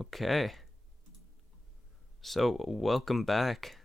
Okay. So, welcome back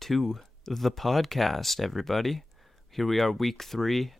to the podcast, everybody. Here we are, week three,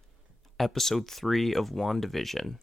episode three of WandaVision.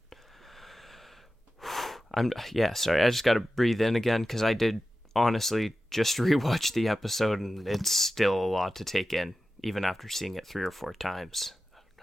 I'm, yeah, sorry, I just gotta breathe in again because I did honestly just rewatch the episode and it's still a lot to take in, even after seeing it three or four times.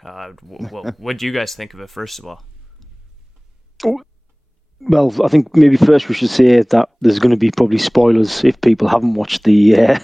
Uh, w- what do you guys think of it, first of all? Well, I think maybe first we should say that there's going to be probably spoilers if people haven't watched the uh,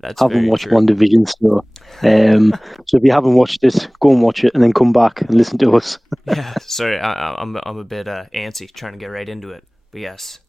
That's haven't watched true. WandaVision. So, um, so if you haven't watched it, go and watch it, and then come back and listen to us. yeah, sorry, I, I- I'm I'm a bit uh, antsy trying to get right into it, but yes,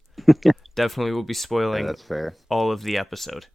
definitely we'll be Yeah, spoiling that's fair. all of the episode.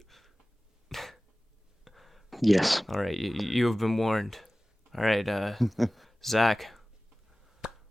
Yes. All right, you, you have been warned. All right, uh, Zach,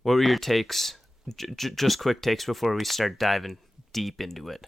what were your takes? J- j- just quick takes before we start diving deep into it.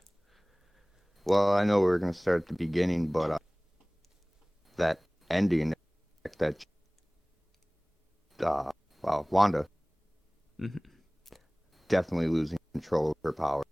Well, I know we are gonna start at the beginning, but uh, that ending, that uh, well, Wanda Mhm. definitely losing control of her power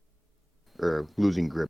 or losing grip.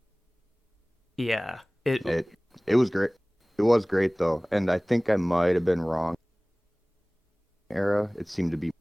Yeah, it. It it was great. It was great though, and I think I might have been wrong. Era, it seemed to be,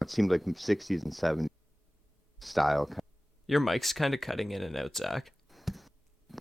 it seemed like 60s and 70s style. Your mic's kind of cutting in and out, Zach.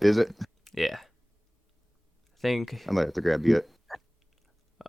Is it? Yeah, I think I might have to grab you.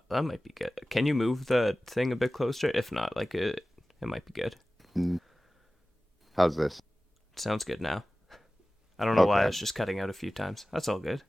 that might be good. Can you move the thing a bit closer? If not, like it, it might be good. How's this? Sounds good now. I don't know why I was just cutting out a few times. That's all good.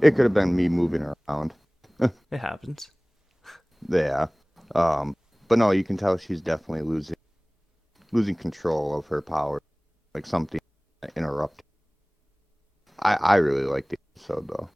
It could have been me moving around. It happens. Yeah. Um, but no, you can tell she's definitely losing losing control of her power. Like something interrupted. I I really liked the episode though.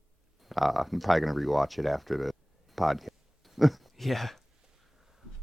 Uh, I'm probably gonna rewatch it after the podcast. Yeah.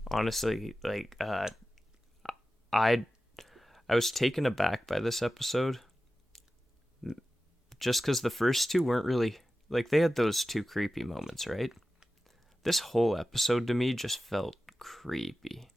Honestly, like uh I I was taken aback by this episode just cuz the first two weren't really like they had those two creepy moments, right? This whole episode to me just felt creepy.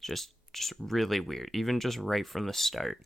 Just just really weird, even just right from the start.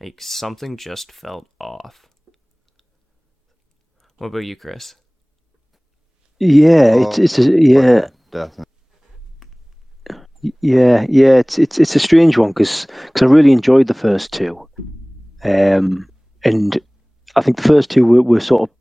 Like something just felt off. What about you, Chris? Yeah, it's Oh, it's a, yeah. Definitely. Yeah, yeah, it's it's it's a strange one because I really enjoyed the first two, um, and I think the first two were, were sort of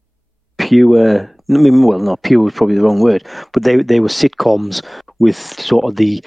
pure. I mean, well, not pure was probably the wrong word, but they they were sitcoms with sort of the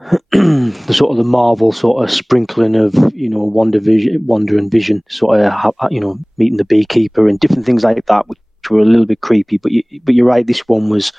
the sort of the Marvel sort of sprinkling of you know Wonder Vision, Wanda and Vision, sort of you know meeting the beekeeper and different things like that, which were a little bit creepy. But you, but you're right, this one was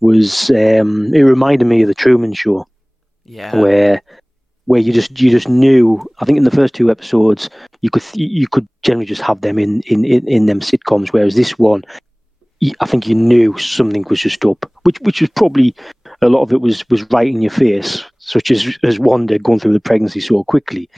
was um, it reminded me of the Truman Show Yeah. where where you just you just knew. I think in the first two episodes you could you could generally just have them in in in, in them sitcoms, whereas this one, I think you knew something was just up, which which was probably a lot of it was was right in your face, such as as Wanda going through the pregnancy so quickly.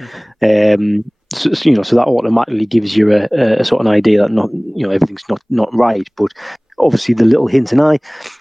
Um, so, you know, so that automatically gives you a, a, a sort of an idea that not you know everything's not not right, but obviously the little hint. And I,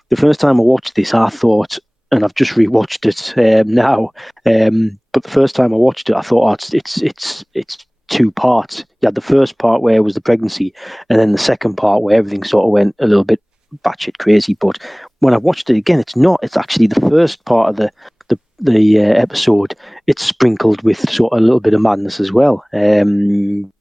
the first time I watched this, I thought, and I've just rewatched it um, now. Um, but the first time I watched it, I thought, oh, it's it's it's it's two parts. You had the first part where it was the pregnancy, and then the second part where everything sort of went a little bit batshit crazy. But when I watched it again, it's not. It's actually the first part of the the the uh, episode. It's sprinkled with sort of a little bit of madness as well. Um,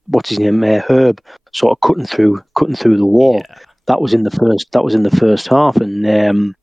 what's his name? Uh, Herb, sort of cutting through cutting through the wall Yeah. that was in the first that was in the first half and um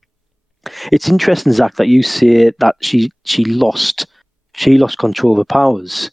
it's interesting zach that you say that she she lost she lost control of her powers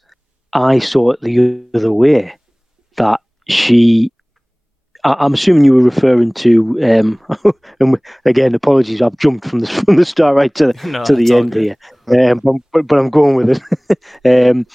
i saw it the other way that she I- I'm assuming you were referring to, um, and again, apologies, I've jumped from the from the start right to No, to the end here, um, but, but but I'm going with it. um,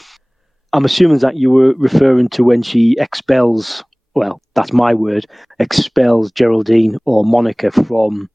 I'm assuming that you were referring to when she expels. Well, that's my word. Expels Geraldine or Monica from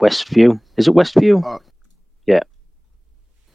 Westview. Is it Westview? Yeah.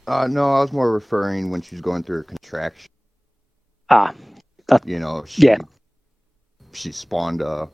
Uh, no, I was more referring when she's going through her contraction. Ah, You know, she, Yeah. she spawned a,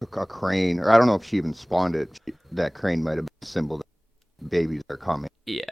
a crane, or I don't know if she even spawned it. She, that crane might have been a symbol that babies are coming. Yeah.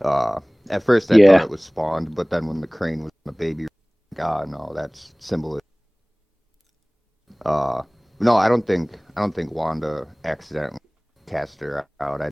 Uh, at first I Yeah. thought it was spawned, but then when the crane was the baby, God, no, that's symbolism. Uh, no, I don't think I don't think Wanda accidentally cast her out. I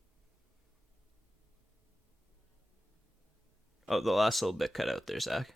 Oh, the last little bit cut out there, Zach.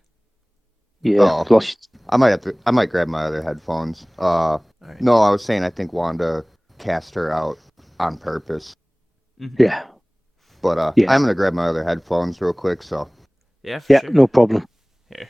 Yeah, Oh. lost. I might have to I might grab my other headphones. Uh, All right. no, I was saying I think Wanda cast her out on purpose. Yeah, But uh, Yes. I'm gonna grab my other headphones real quick. So Yeah, for yeah, sure. no problem. Here.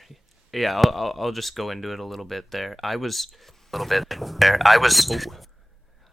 Yeah, I'll, I'll I'll just go into it a little bit there. I was a little bit there. I was. Oh,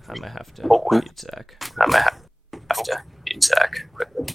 I might have to mute Zach. I might have to mute Zach quickly.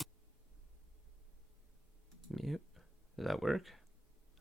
Mute. Does that work?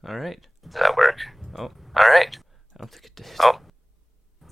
All right. Does that work? Oh, all right. I don't think it did. Oh,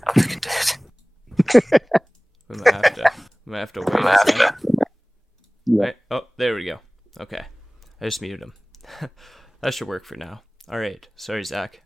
I don't think it did. we might have to. We might have to wait. a sec. Yeah. Right. Oh, there we go. Okay. I just muted him. that should work for now. All right. Sorry, Zach.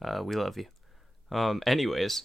Uh, we love you. Um, anyways,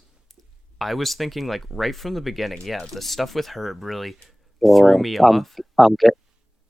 I was thinking like right from the beginning. Yeah, the stuff with Herb really threw me I'm, off. I'm get,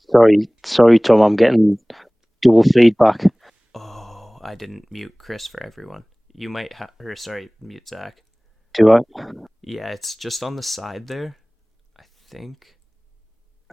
sorry, sorry, Tom. I'm getting dual feedback. Oh, I didn't mute Chris for everyone. You might have, or sorry, mute Zach. Do I? Yeah, it's just on the side there. I think.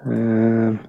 Um,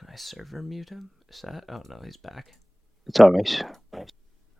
Can I server mute him? Is that? Oh no, he's back. it's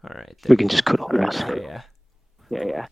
all right. All right. We can just cut all that. Yeah, yeah. Yeah, yeah.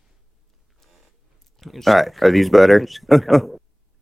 Just- all right, are these better?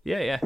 Yeah, yeah.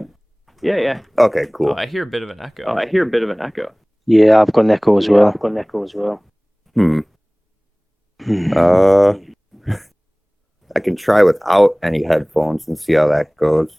Yeah, yeah. okay, Oh, cool. I hear a bit of an echo. I hear a bit of an echo. Yeah, I've got an echo as well. I've got an echo as well. Hmm. Hmm. Uh, I can try without any headphones and see how that goes.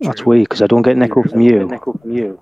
That's weird because I don't get an echo from you,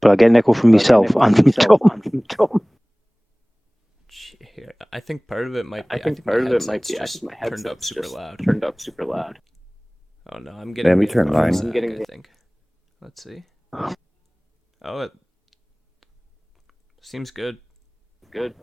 but I get an echo from myself and from Tom. Gee, here, I think part of it might be. I think my part of it might be. I just think my turned up super just loud. Turned up super loud. Oh no, I'm getting. Let me turn echo mine. I'm getting I think. Let's see. Oh, it seems good. Good.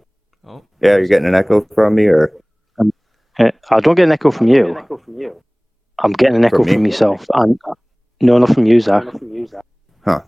Oh, Yeah, you're getting an echo from me, or Uh, I don't get an echo from you. Echo from you. I'm getting an echo From me? from myself. And no, not from you, Zach. huh?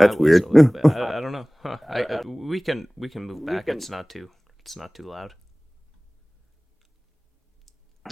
I That's was weird. a little bit. I, I don't know. Huh. I, uh, we can we can move back. It's not too. It's not too loud.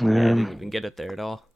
yeah, I Um, didn't even get it there at all.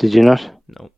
did you not? Nope.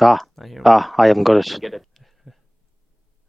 Ah, I hear. ah, I haven't got it.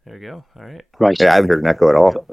There we go. All right. Right. Yeah, I haven't heard an echo at all.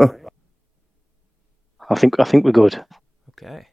I think I think we're good. Okay.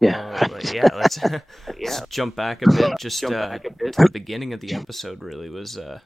Yeah. Uh, yeah, let's, let's jump back a bit. Just uh, the beginning of the episode really was uh,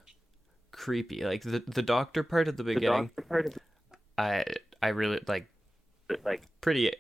creepy. Like the the doctor part at the beginning, I I really like like pretty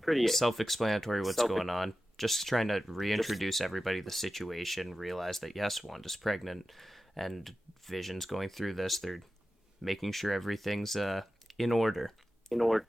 pretty self-explanatory what's Self- going on. Just trying to reintroduce everybody to the situation, realize that yes, Wanda's pregnant, and Vision's going through this. They're making sure everything's uh in order. in order.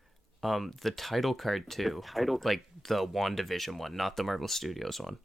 Um, the title card too, Title like the WandaVision one, not the Marvel Studios one.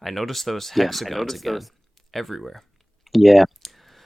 I noticed those Yeah, hexagons noticed again those. everywhere, Yeah.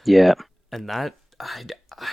Yeah. and that I, I,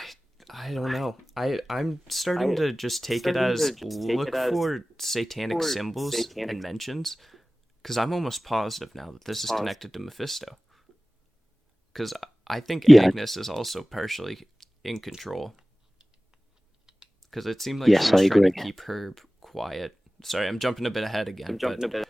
I don't know. I I'm starting I- to just take it as take look it as for satanic for symbols satanic- and mentions, because I'm almost positive now that this is connected to Mephisto. Because I think Yeah. Agnes is also partially in control. Because it seemed like Yes, she was I trying to agree. keep Herb quiet. Sorry, I'm jumping a bit ahead again. I'm jumping a bit.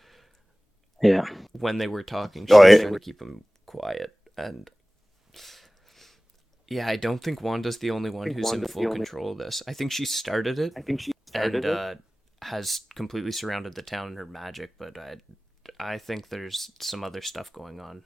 Yeah. when they were talking, she Oh, was yeah. trying to keep him quiet. And yeah, I don't think Wanda's the only one who's in Wanda's the full only- control of this. I think she started it I think she and started it. uh, has completely surrounded the town in her magic, but I, I think there's some other stuff going on.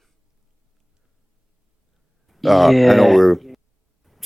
Uh, yeah. I know we're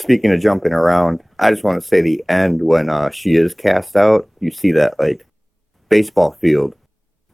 speaking of jumping around. I just want to say the end when uh, she is cast out. You see that like baseball field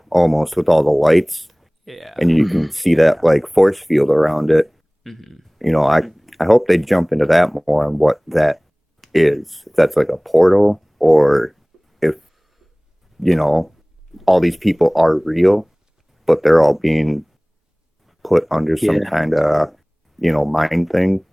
almost with all the lights, Yeah. and you can see that like force field around it. Mm-hmm. You know, I I hope they jump into that more on what that is. If that's like a portal, or if you know all these people are real, but they're all being put under some Yeah. kind of you know mind thing.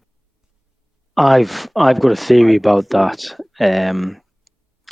I've I've got a theory about that, um,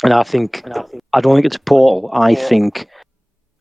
and I think I don't think it's a portal. I think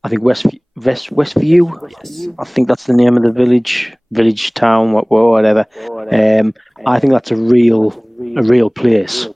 I think West West Westview. Yes. I think that's the name of the village, village town, whatever. Um, I think that's a real a real place,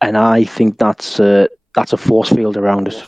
and I think that's a that's a force field around us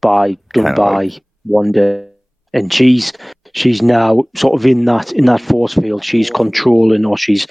by done Kinda by like- Wanda, and she's she's now sort of in that in that force field. She's controlling or she's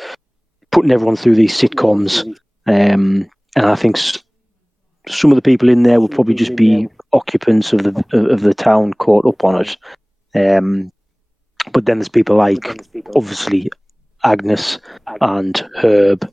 putting everyone through these sitcoms, um, and I think s- some of the people in there will probably just be occupants of the of, the town caught up on it. Um, but then there's people like obviously Agnes and Herb,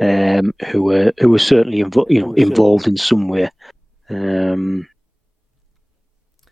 um, who were who were certainly invo- you know involved in some way. Um,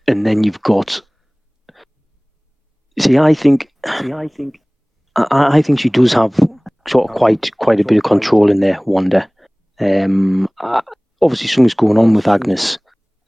and then you've got. See, I think, see, I think, I, I think she does have sort of quite quite a bit of control in there. Wanda, um, I, obviously something's going on with Agnes,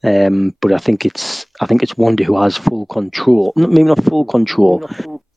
um, but I think it's I think it's Wanda who has full control. Maybe not full control,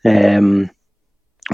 um,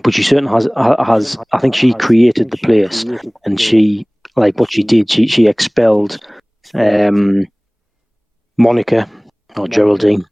but she certainly has has. I think she created the place, and she like what she did. She she expelled um, Monica or Geraldine.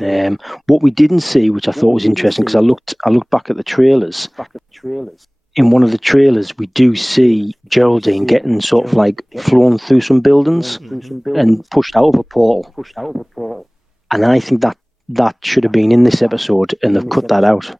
Um, what we didn't see, which I thought was interesting, because I looked I looked back at the trailers. Back at the trailers. In one of the trailers, we do see Geraldine getting sort of like flown through some buildings and pushed out of a portal. Pushed out of a portal. And I think that that should have been in this episode, and they've cut that out.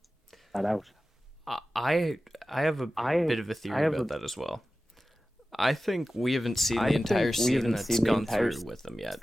I I have a bit of a theory about that as well. I think we haven't seen the entire scene that's gone through with them yet.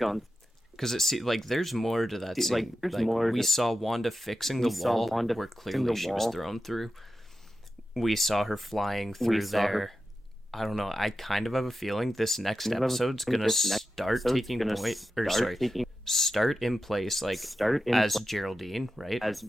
Because it see like there's more to that scene. Like, we saw Wanda fixing the wall where clearly she was thrown through. We saw her flying through there. I don't know. I kind of have a feeling this next episode's gonna start taking point, or sorry, start in place like start as Geraldine, right? As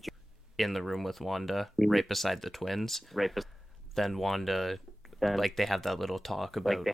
in the room with Wanda, right beside the twins. Right. Then Wanda, like they have that little talk about.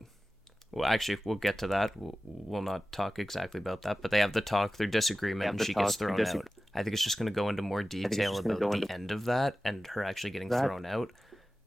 Well, actually, we'll get to that. We'll, we'll not talk exactly about that, but they have the talk, their disagreement, and she gets thrown out. I think it's just going to go into more detail about the end of that and her actually getting thrown out.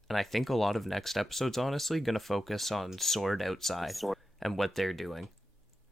And I think a lot of next episodes, honestly, going to focus on Sword outside and what they're doing.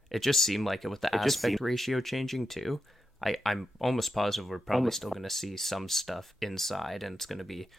It just seemed like it with the aspect ratio changing too. I, I'm almost positive we're probably still going to see some stuff inside, and it's going to be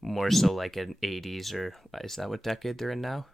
more so like an 80s or is that what decade they're in now?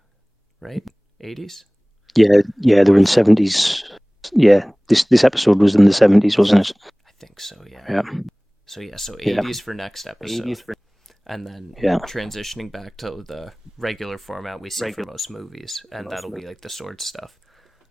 Right? 80s? Yeah, yeah, they were in seventies. Yeah, this this episode was in the seventies, wasn't it? I think so, yeah. Yeah. So yeah, so Yeah. 80s for next episode. and then Yeah. transitioning back to the regular format we see for most movies, and that'll be like the sword stuff.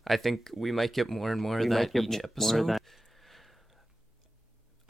I think we might get more and more of that each episode.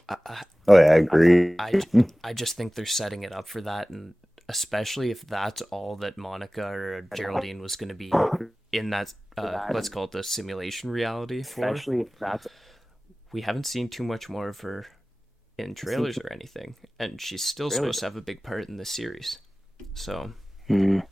I, I, Oh yeah, I agree. I, I just think they're setting it up for that, and especially if that's all that Monica or Geraldine was going to be in that, uh, let's call it the simulation reality for. Especially if that's we haven't seen too much more of her in trailers or anything, and she's still supposed to have a big part in this series. So, Mm.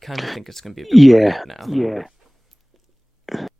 kind of think it's going to be a bit Yeah, now. yeah,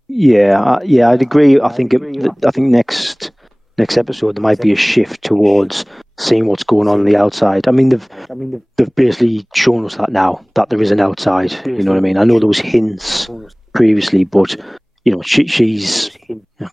yeah, uh, yeah. I'd agree. I think it, I think next next episode there might be a shift towards seeing what's going on on the outside. I mean, they've I mean, they've basically shown us that now that there is an outside. You know what I mean? I know there was hints previously, but you know, she, she's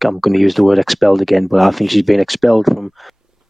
I'm going to use the word expelled again, but I think she's been expelled from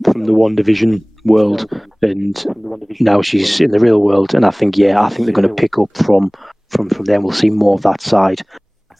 from the WandaVision world, and now she's in the real world. And I think, yeah, I think they're going to pick up from from from them. We'll see more of that side,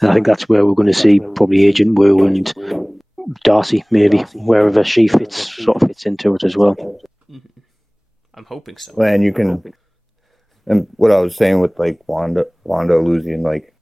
and I think that's where we're going to see probably Agent Woo and Darcy, maybe wherever she fits, sort of fits into it as well. Mm-hmm. I'm hoping so. And you can, and what I was saying with like Wanda, Wanda losing like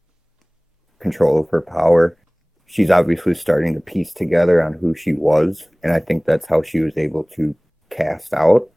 control of her power, she's obviously starting to piece together on who she was, and I think that's how she was able to cast out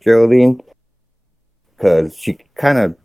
Geraldine, because she kind of,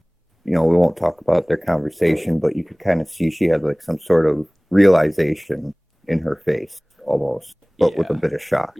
you know, we won't talk about their conversation, but you could kind of see she had like some sort of realization in her face, almost, but with a bit of shock.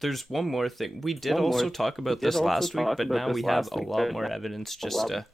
There's one more thing. We did also talk about this last week, but now we have a lot more evidence just to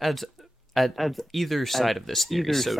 at at, either side of this theory. so,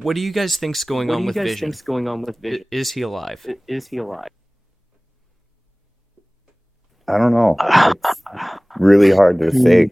what do you guys think's going on with Vision? going on with I- Is he alive? Is he alive? I don't know. It's really hard to hmm. say.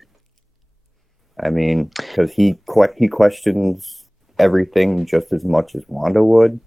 I mean, because he que- he questions everything just as much as Wanda would.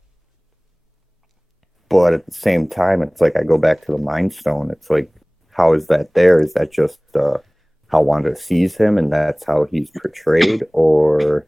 But at the same time, it's like I go back to the Mind Stone. It's like, how is that there? Is that just uh, how Wanda sees him, and that's how he's portrayed, or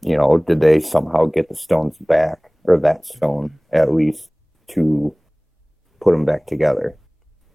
you know, did they somehow get the stones back, or that stone at least, to put them back together?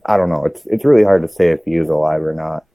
I don't know. It's it's really hard to say if he is alive or not,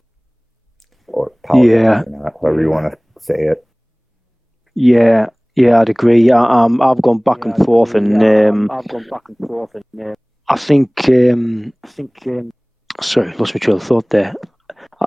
or powerful Yeah. or not, however you want to say it. Yeah, yeah, I'd agree. I, um, I've gone back and forth, and um, I've gone back and forth, and uh, I think. Um, I think, um, sorry, lost my trail of thought there. Uh,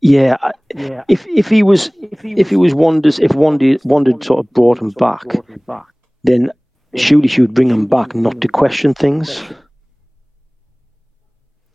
yeah, I- yeah, if if he was if he if he was if Wanda Wanda sort of brought him back, brought him back, then surely she would bring him back not to question things.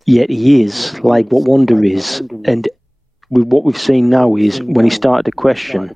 Yet he is like what Wanda is, and with what we've seen now is when he started to question,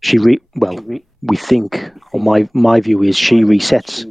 she re well we think, or my my view is she resets.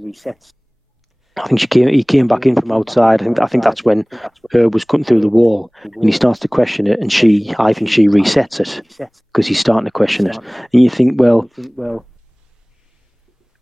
I think she came he came back in from outside. I think I think that's when her was cutting through the wall, and he starts to question it, and she I think she resets it because he's starting to question it, and you think, well,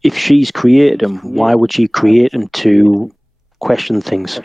if she's created him, why would she create him to question things?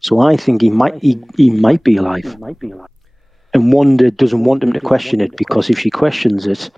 So I think he might he, he might be alive. he might be alive. And Wanda doesn't want him to question it because if she questions it,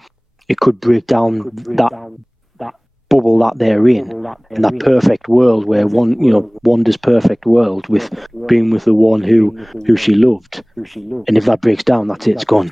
it could break down Could bring that down that bubble that they're in, all that in that perfect world where one you know Wanda's perfect world with being with the one who who she loved. who she loved. And if that breaks down, that's it, it's gone.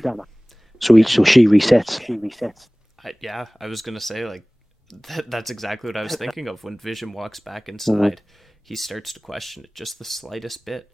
So each so she resets. She resets. I, yeah, I was gonna say like that, that's exactly what I was thinking of when Vision walks back mm-hmm. inside. He starts to question it just the slightest bit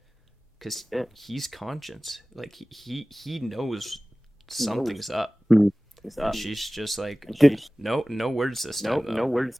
because Yeah. he's conscious. Like he he, he knows something's up. Is that- She's just like Did- no no words this no, though. no words.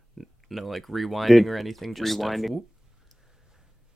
no like rewinding Did- or anything. Just Rewinding. rewinding.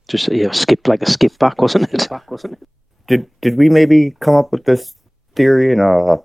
Just you know, skip like a skip back, wasn't it? Back, wasn't it? Did did we maybe come up with this theory and uh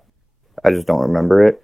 I just don't remember it.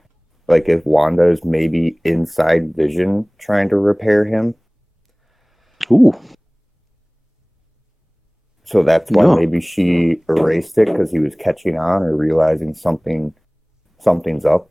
Like if Wanda is maybe inside Vision trying to repair him. Ooh, So that's why No. maybe she erased it because he was catching on or realizing something something's up.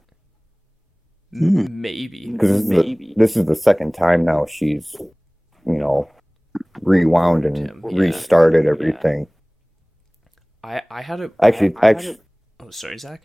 Hmm. Maybe. Because this, is the- this is the second time now she's, you know, rewound and Him, yeah. restarted everything. I I had a Actually, I had actually, a- oh sorry Zach.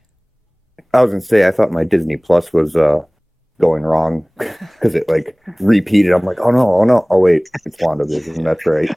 I was gonna say I thought my Disney Plus was uh going wrong because it like repeated. I'm like, oh no, oh no, oh wait, it's WandaVision. That's right.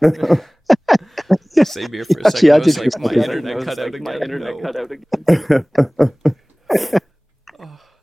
Same here for a Actually, second. I I was like, just- my internet cut out like again. My internet cut out again.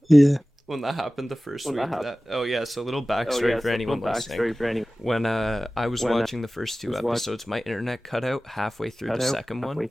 Yeah. When that happened the first When week, that that, oh yeah. So a little Oh, backstory yeah, for so anyone little listening. backstory for anyone. When uh, I was When, uh, watching the first two was watch- episodes, my internet cut out halfway through Cut the out second one. through.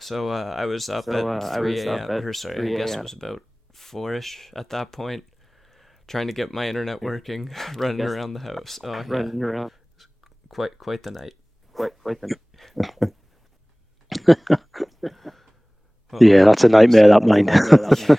So uh, I was up So, at uh, I 3 was a.m. Or sorry, I guess it was about four-ish at that point, trying to get my internet working, running Yes. around the house. Oh yeah, Running around quite quite the night. quite quite the Oh, Yeah, that's a nightmare, that mine.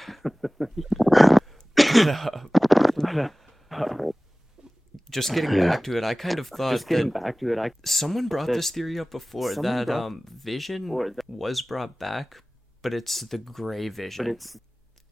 Just getting Yeah. back to it, I kind of thought Just getting that back to it, I someone brought that this theory up before that brought- um Vision or that- was brought back, but it's the Gray Vision. but it's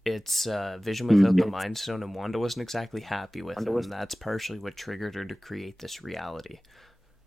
it's uh, Vision without Mhm. the Mind Stone, and Wanda wasn't exactly happy with Wanda him, was- and that's partially what triggered her to create this reality.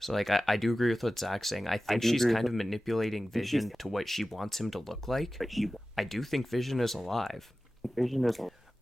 So, like, I, I do agree with what Zach's saying. I think do she's kind of manipulating Vision to what she wants him to look like. but she I do think Vision is alive, vision is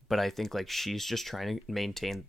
but I think like she's just trying to maintain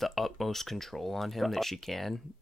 the utmost control on him that she can,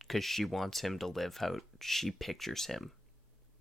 because she wants him to live how she pictures him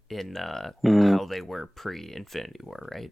in uh, Mm. how they were pre Infinity War, right?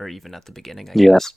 Or even at the beginning, I Yeah. guess.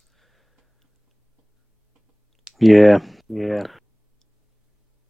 Yeah. yeah.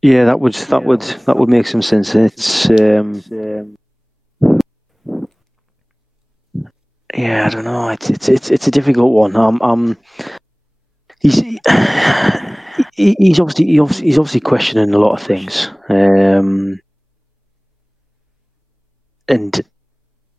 Yeah, that would that would that would make some sense. It's um, yeah, I don't know. It's it's it's, it's a difficult one. Um, um, he's he, he's obviously he obviously- he's obviously questioning a lot of things. Um, and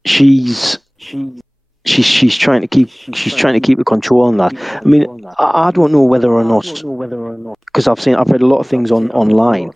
she's she she's she's trying to keep she's trying to keep a control on that. I mean, I, I don't know whether or not whether or not. because I've seen I've read a lot of things on online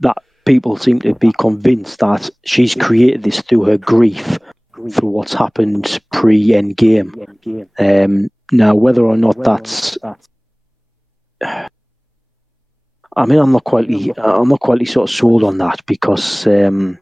that people seem to be convinced that she's created this through her grief for what's happened pre Endgame. Um, now, whether or not that's, I mean, I'm not quite, I'm not quite sort of sold on that because, um,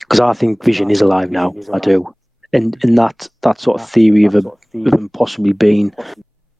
because I think Vision is alive now. I do, and and that that sort of theory of, a, of him possibly being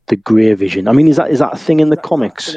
the Grey Vision. I mean, is that is that a thing in the comics?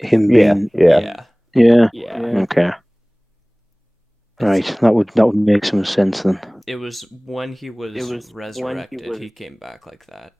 Him being, yeah. Yeah. yeah. Yeah. Okay. Right, that would that would make some sense then. It was when he was, It was when he resurrected, he, came back like that.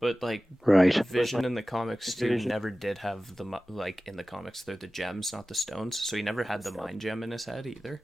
But like Right. Vision in the comics too Vision- never did have the like in the comics they're the gems, not the stones. So he never had the mind gem in his head either.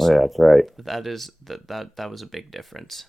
Oh, yeah, that's right. That is that that that was a big difference.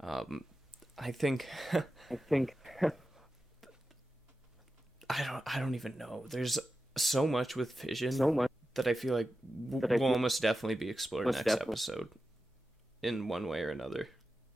Um, I think I think I don't I don't even know. There's so much with Vision so much. that I feel like w- That will feel- almost definitely be explored next definitely. episode, in one way or another,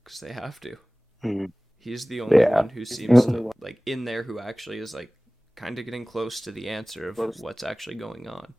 because they have to. Mm. He's the only Yeah. one who seems to, like in there who actually is like kind of getting close to the answer of Close. what's actually going on.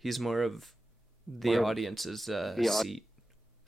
He's more of the More audience's uh, the au- seat,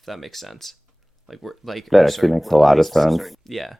if that makes sense. Like we're like That actually sorry, makes a lot of sorry, sense. Yeah,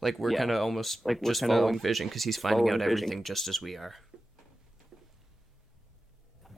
like we're Yeah. kind of almost Like, just kinda following Vision because he's finding out following Vision. everything just as we are.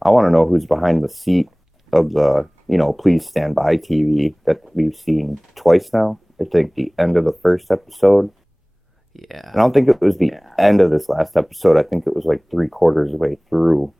I want to know who's behind the seat of the, you know, please stand by TV that we've seen twice now. I think the end of the first episode. Yeah. I don't think it was the Yeah. end of this last episode. I think it was like three quarters of the way through.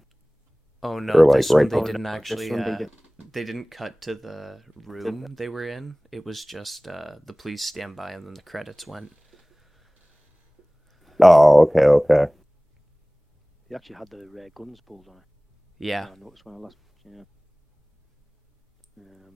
Oh no, Or, like, this one they before- didn't actually. one they uh, did- they didn't cut to the room they were in. It was just uh, the please stand by, and then the credits went. Oh, okay, okay. He actually had the uh, guns pulled on it. Yeah, I noticed when I last, yeah. Um,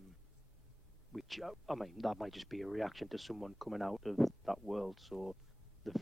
which uh, I mean, that might just be a reaction to someone coming out of that world, so they've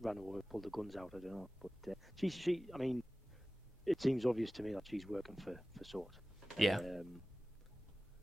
ran over, pulled the guns out. I don't know, but uh, she, she, I mean, it seems obvious to me that she's working for for Sword. yeah, Um,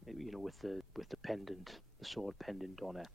you know, with the with the pendant, the sword pendant on her.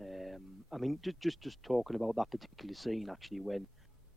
Um, I mean, just just just talking about that particular scene, actually, when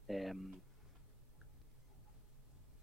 um,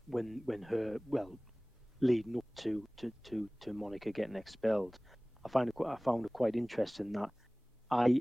when when her well, leading up to to to, to Monica getting expelled, I find it I found it quite interesting that I,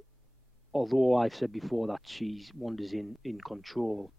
although I've said before that she's Wanda's in in control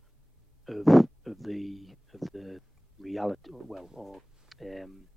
of of the of the reality, well, or um,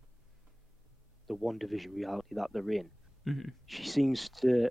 the WandaVision reality that they're in, hmm she seems to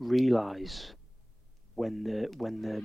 realize when the when the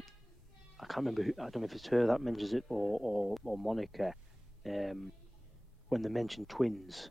I can't remember who, I don't know if it's her that mentions it or or, or Monica um, when they mention twins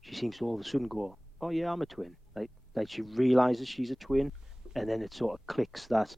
she seems to all of a sudden go oh yeah I'm a twin. Like like she realizes she's a twin and then it sort of clicks that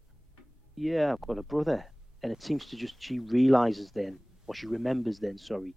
yeah I've got a brother and it seems to just she realizes then or she remembers then sorry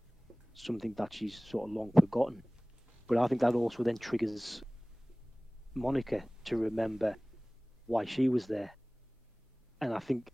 something that she's sort of long forgotten but I think that also then triggers Monica to remember why she was there. And I think,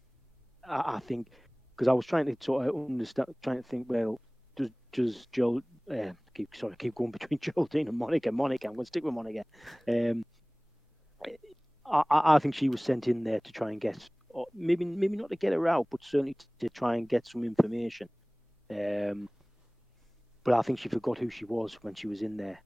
I, I think, because I was trying to sort of understand, trying to think, well, does does Joel? Uh, keep sorry, keep going between Geraldine and Monica. Monica, I'm going to stick with Monica. Um, I, I I think she was sent in there to try and get, or maybe maybe not to get her out, but certainly to, to try and get some information. Um, but I think she forgot who she was when she was in there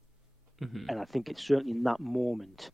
hmm and I think it's certainly in that moment,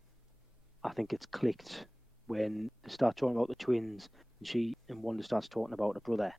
I think it's clicked when they start talking about the twins, and she and Wanda starts talking about her brother.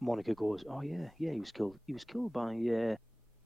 Monica goes, "Oh yeah, yeah, he was killed. He was killed by uh,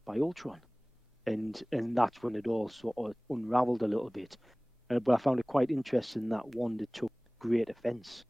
by Ultron," and and that's when it all sort of unravelled a little bit. Uh, but I found it quite interesting that Wanda took great offence,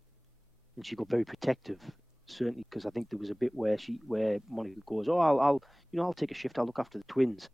and she got very protective. Certainly, because I think there was a bit where she where Monica goes, "Oh, I'll, I'll you know, I'll take a shift. I'll look after the twins,"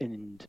and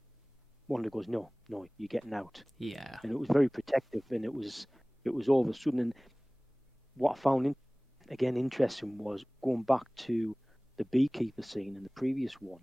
Wanda goes, "No, no, you're getting out." yeah, and it was very protective and it was it was all of a sudden and what I found in, again interesting was going back to the beekeeper scene in the previous one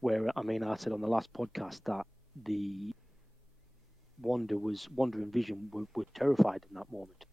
where I mean I said on the last podcast that the Wanda was Wanda and Vision were, were terrified in that moment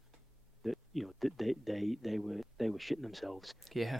that you know that they, they, they were they were shitting themselves yeah.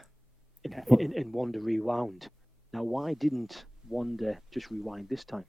and, and, and Wanda rewound now why didn't Wanda just rewind this time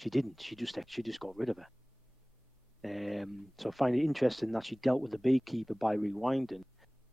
she didn't. She just she just got rid of her. Um, so I find it interesting that she dealt with the beekeeper by rewinding,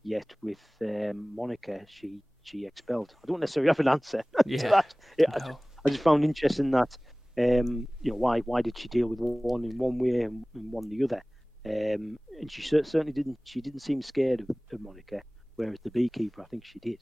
yet with um, Monica, she she expelled. I don't necessarily have an answer to Yeah. that. Yeah, I, No. I just found interesting that um, you know why why did she deal with one in one way and, and one the other? Um, and she certainly didn't. She didn't seem scared of, of Monica, whereas the beekeeper, I think she did.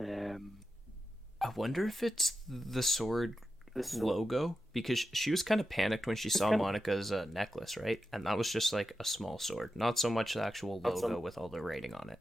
Um, I wonder if it's the sword This is logo because she was kind of panicked when she saw kinda- Monica's uh, necklace, right? And that was just like a small sword, not so much the actual logo so- with all the writing on it.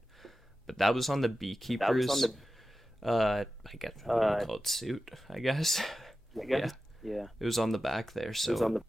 But that was on the that beekeeper's. was on uh, I guess what you Uh, call it suit, I guess. the. yeah, yeah, it was on the back there. It So was on the.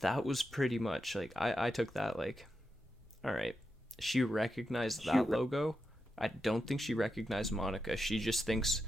that was pretty much like I I took that like, all right, she recognized She that re- logo. I don't think she recognized Monica. She just thinks,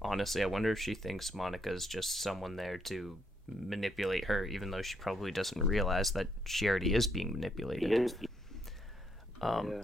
honestly, I wonder if she thinks Monica's just someone there to manipulate her, even though she probably doesn't realize that she already is being manipulated. is. Um, yeah.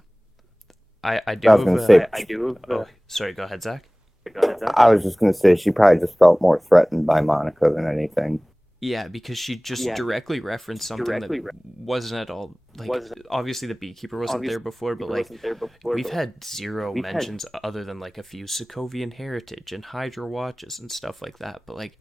I I do. I was have gonna a- say- I, I do. Have, oh, uh, sorry. Go ahead, Zach. Go ahead, Zach. I was just gonna say she probably just felt more threatened by Monica than anything. Yeah, because she just Yeah. directly referenced something Directly that re- wasn't at all like. Wasn't- obviously, the beekeeper wasn't there before, but like there before, we've but had 0 we've had- mentions other than like a few Sokovian heritage and Hydra watches and stuff like that, but like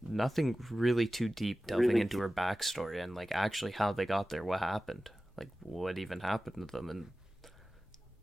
nothing really too deep delving Really into her backstory and like actually how they got there, what happened, like what even happened to them in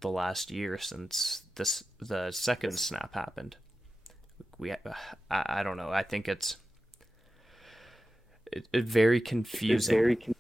the last year since this the second snap happened. We, uh, I, I don't know. I think it's it, it very confusing very con-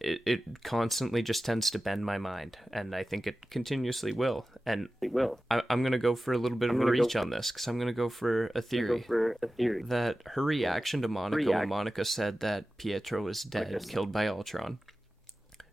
it, it constantly just tends to bend my mind and i think it continuously will and it will. I, i'm going to go for a little bit I'm of a reach on this because i'm going to go for a theory for a theory. that her reaction to monica when monica said that pietro was dead killed by ultron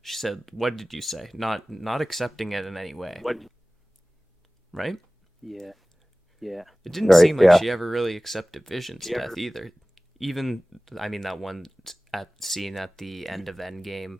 she said what did you say? Not not accepting it in any way. What? right? Yeah, yeah. it didn't Right, seem like yeah. she ever really accepted vision's She death ever- either. Even i mean that one at scene at the end of endgame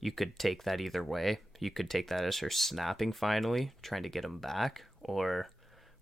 you could take that either way. You could take that as her snapping finally trying to get him back or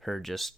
her just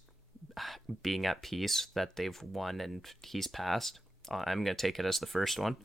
being at peace that they've won and he's passed. Uh, i'm going to take it as the first one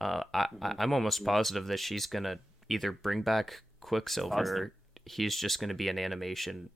uh, I, I, i'm almost positive that she's going to either bring back quicksilver Positive. or he's just going to be an animation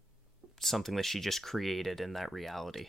something that she just created in that reality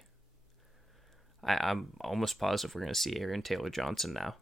I, I'm almost positive we're going to see Aaron Taylor Johnson now.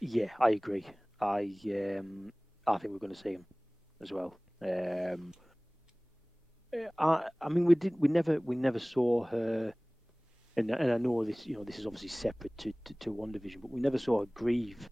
Yeah, I agree. I um, I think we're going to see him as well. Um, I I mean, we did we never we never saw her, and and I know this you know this is obviously separate to to, to WandaVision, but we never saw her grieve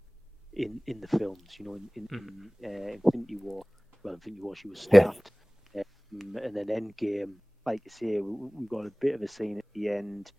in in the films. You know, in in, in uh, Infinity War, well, Infinity War, she was Yeah. snapped, um, and then Endgame. Like I say, we, we got a bit of a scene at the end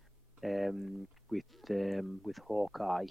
um, with um, with Hawkeye.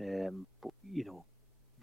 Um, but you know,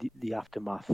the, the aftermath.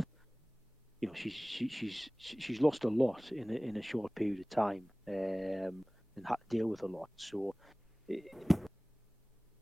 You know, she's she, she's she's lost a lot in a, in a short period of time, um, and had to deal with a lot. So,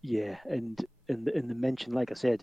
yeah, and and the, and the mention, like I said,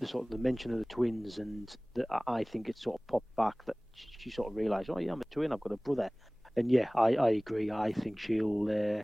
the sort of the mention of the twins, and the, I- I think it sort of popped back that she, she sort of realised, oh yeah, I'm a twin, I've got a brother, and yeah, I, I agree. I think she'll uh,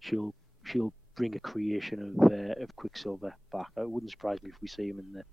she'll she'll bring a creation of uh, of Quicksilver back. It wouldn't surprise me if we see him in the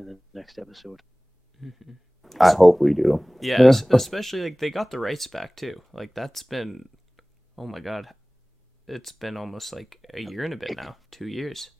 in the next episode. I hope we do. Yeah, Yeah. especially like they got the rights back too. Like that's been, oh my god, it's been almost like a year and a bit now, two years.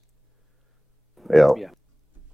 Yeah. Yeah.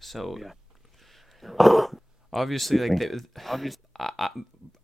So Yeah. obviously, like they, Obviously, I, I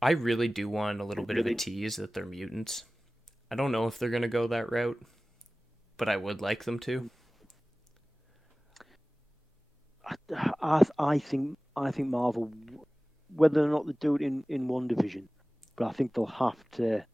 I really do want a little bit of a tease that they're mutants. I don't know if they're gonna go that route, but I would like them to. I, I, I think I think Marvel, whether or not they do it in, in WandaVision, but I think they'll have to,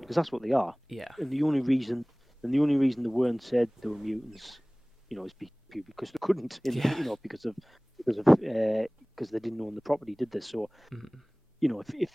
because that's what they are. Yeah. And the only reason, and the only reason they weren't said they were mutants, you know, is be, be- because they couldn't, in, Yeah. you know, because of because of uh, because they didn't own the property, did they? So, Mhm. you know, if if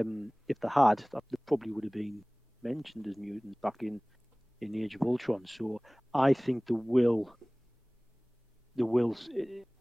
um, if they had, they probably would have been mentioned as mutants back in in the Age of Ultron. So, I think the will the wills,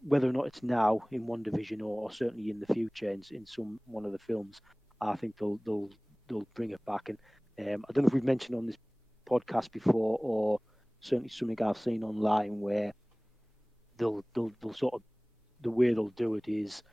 whether or not it's now in WandaVision or, or certainly in the future in, in some one of the films, I think they'll they'll they'll bring it back. And um, I don't know if we've mentioned on this podcast before, or certainly something I've seen online where they'll they'll, they'll sort of the way they'll do it is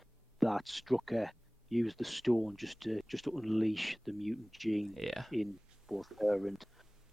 that Strucker used the stone just to just to unleash the mutant gene Yeah. in both her and,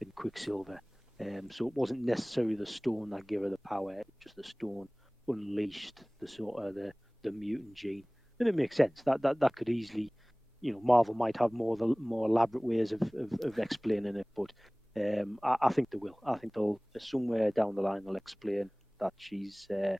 and Quicksilver. Um, so it wasn't necessarily the stone that gave her the power; just the stone unleashed the sort of the, the mutant gene, and it makes sense. That that that could easily, you know, Marvel might have more the more elaborate ways of, of, of explaining it, but um, I, I think they will. I think they'll somewhere down the line they'll explain that she's uh,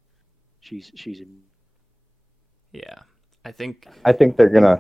she's she's in. Yeah. I think. I think they're gonna.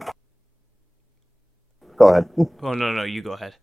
Go ahead. Oh no, no, you go ahead.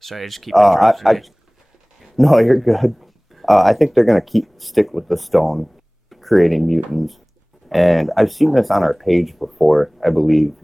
Sorry, I just keep Uh, I- I- No, you're good. Uh, I think they're gonna keep stick with the stone, creating mutants. And I've seen this on our page before. I believe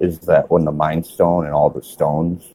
is that when the Mind Stone and all the stones,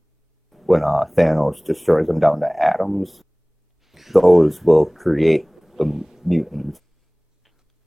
when uh, Thanos destroys them down to atoms, those will create the mutants.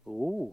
Oh,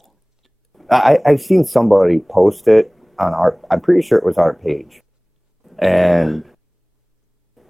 I, I've seen somebody post it on our. I'm pretty sure it was our page, and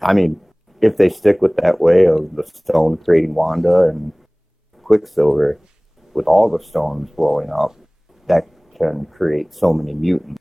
I mean, if they stick with that way of the stone creating Wanda and Quicksilver, with all the stones blowing up, that can create so many mutants.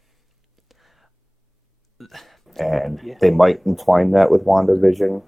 And Yeah. they might entwine that with WandaVision.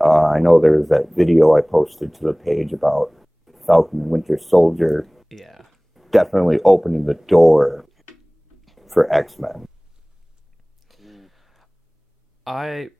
Uh, I know there was that video I posted to the page about Falcon and Winter Soldier Yeah. definitely opening the door for X Men. I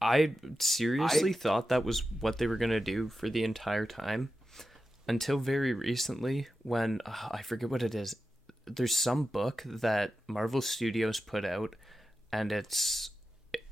I seriously thought that was what they were going to do for the entire time until very recently when uh, I forget what it is. There's some book that Marvel Studios put out and it's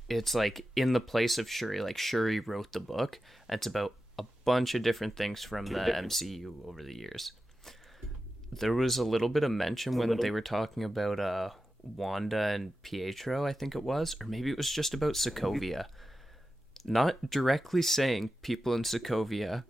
it's like in the place of Shuri like Shuri wrote the book. It's about a bunch of different things from the MCU over the years. There was a little bit of mention when they were talking about uh Wanda and Pietro, I think it was, or maybe it was just about Sokovia. Not directly saying people in Sokovia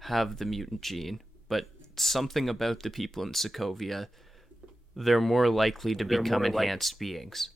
have the mutant gene, but something about the people in Sokovia, they're more likely to become more like- enhanced beings.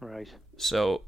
right. So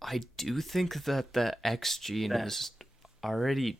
I do think that the X gene is already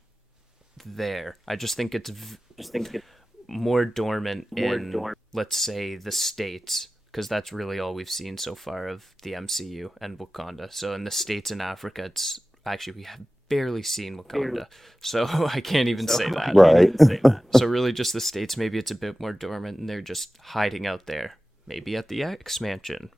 there. I just think it's v- Just think it, more dormant More in dorm- let's say the states because that's really all we've seen so far of the MCU and Wakanda. So in the states and Africa, it's actually we have barely seen Wakanda, Barely. so I can't even say that. Right. say that. So really, just the states. Maybe it's a bit more dormant, and they're just hiding out there. Maybe at the X Mansion,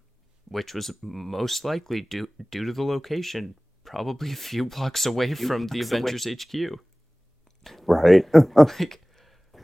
which was most likely due due to the location, probably a few blocks away from the blocks away. Avengers HQ. Right? Like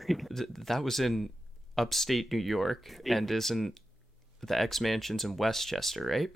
th- that was in upstate New York, and isn't the X Mansions in Westchester, right?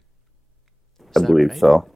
I Is that believe right? so.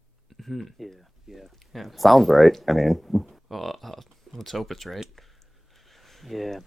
Mm-hmm. Yeah, yeah, Sounds right. I mean, Well, uh, let's hope it's right. yeah.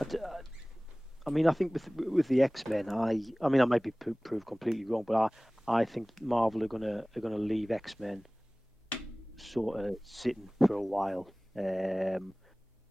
I, d- I- I mean, I think with with the X Men, I I mean, I might be pro- proved completely wrong, but I I think Marvel are gonna are gonna leave X Men sort of sitting for a while. Um,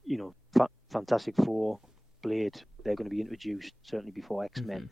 you know, Fa- Fantastic Four, Blade, they're going to be introduced certainly before X Men.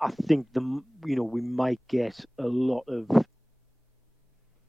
I think the you know we might get a lot of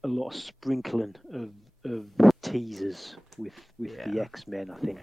a lot of sprinkling of, of teasers with with the X Men. I think,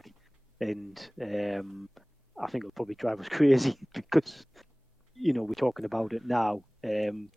and um, I think it'll probably drive us crazy because you know we're talking about it now, um,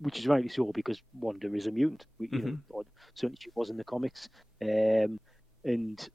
which is rightly so because Wanda is a mutant. We, you know, or certainly she was in the comics, um, and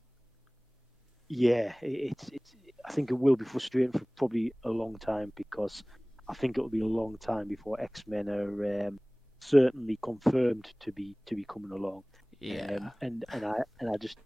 yeah, it, it's it's. I think it will be frustrating for probably a long time because I think it will be a long time before X Men are um, certainly confirmed to be to be coming along. Yeah. Um, and and I and I just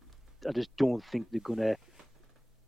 I just don't think they're gonna.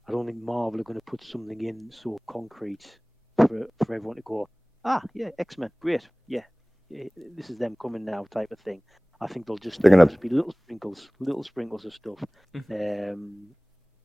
I don't think Marvel are gonna put something in so concrete for for everyone to go. Ah, yeah, X Men, great, yeah, yeah, this is them coming now, type of thing. I think they'll just They're gonna- just be little sprinkles, little sprinkles of stuff, um,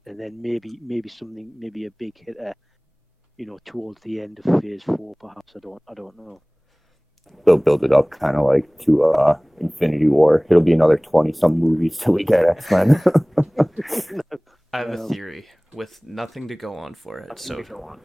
and then maybe maybe something, maybe a big hitter, you know, towards the end of Phase Four, perhaps. I don't, I don't know. They'll build it up kind of like to uh, Infinity War. It'll be another 20 some movies till we get X Men. I have a Um, theory with nothing to go on for it. So go on.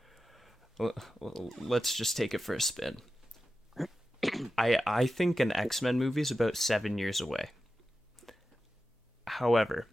Well, well, let's just take it for a spin. I I think an X Men movie is about seven years away. However,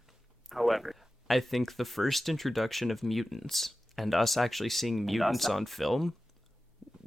However, I think the first introduction of mutants and us actually seeing mutants on film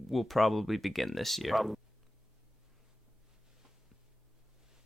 will probably begin this year.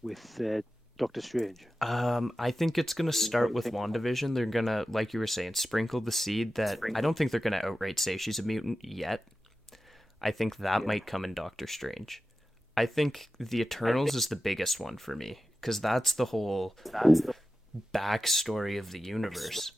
With uh, Doctor Strange. Um, I think it's gonna start with WandaVision. They're gonna, like you were saying, sprinkle the seed that I don't think they're gonna outright say she's a mutant yet. I think that might come in Doctor Strange. I think the Eternals is the biggest one for me because that's the whole that's the... backstory of the universe.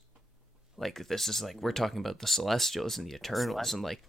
Like this is like we're talking about the Celestials and the Eternals, and like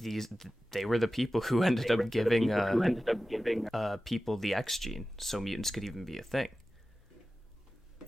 these they were the people who ended up giving uh, ended up giving uh people the X gene, so mutants could even be a thing.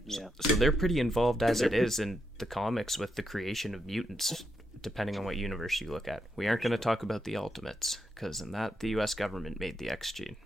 Yeah. So they're pretty involved as it is in the comics with the creation of mutants, depending on what universe you look at. We aren't going to talk about the Ultimates, because in that, the US government made the X gene.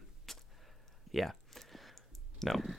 Yeah. No.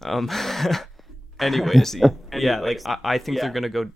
Um. anyways, yeah, like, I, I think they're going to go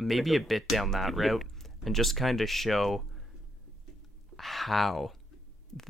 maybe a bit down that route and just kind of show how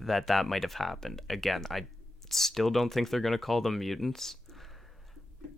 that that might have happened. Again, I still don't think they're going to call them mutants.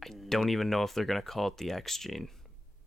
I don't even know if they're going to call it the X gene,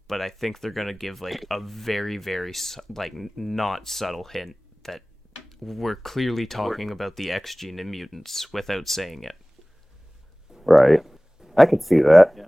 but I think they're going to give like a very very su- like not subtle hint that we're clearly talking about the X gene in mutants without saying it. Right. I could see that. Yeah.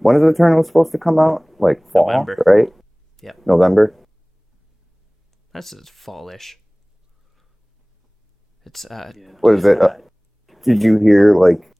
When is Eternal supposed to come out? Like fall, November. right? Yeah. November. That's just fallish. It's uh Yeah. What is it? Uh, did you hear like?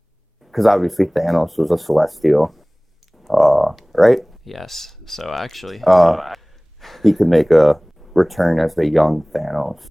Because obviously Thanos was a Celestial, uh, right? yes. So actually, Uh, he could make a return as the young Thanos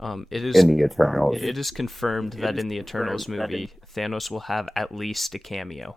um, it is in the Eternals. it is confirmed that in the Eternals movie, Thanos will have at least a cameo.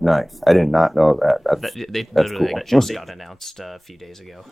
Nice. I did not know that. That's That, they That's literally cool. just got announced uh, a few days ago.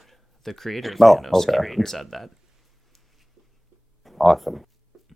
The creator of Oh, Thanos okay. created, said that. awesome.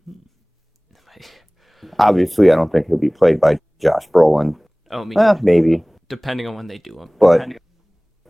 Obviously, I don't think he'll be played by Josh Brolin. Oh, me Eh, maybe, depending on when they do them. but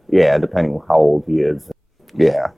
yeah, depending on how old he is. Yeah.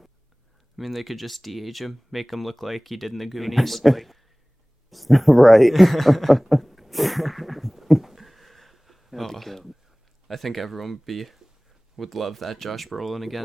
I mean, they could just de-age him, make him look like he did in the Goonies. right. Oh. I think everyone would be would love that Josh Brolin again.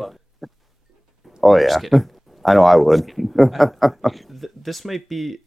Oh yeah. I know I would. Th- this might be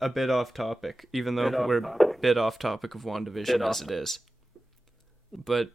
a bit off topic, even though we're a bit off topic of WandaVision as it is. But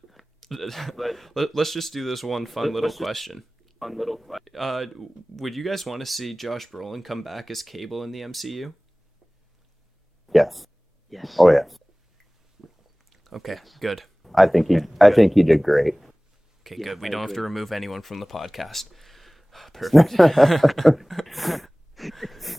let, let's just do this one fun little question. on little question. Uh, would you guys want to see Josh Brolin come back as Cable in the MCU? yes. Yes. Oh yes. Okay, good. I think he. I think he did great. Okay, Yeah, good. We I don't have to remove anyone from the podcast. Perfect.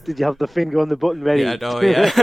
Did you have the finger on the button ready? yeah, no, yeah.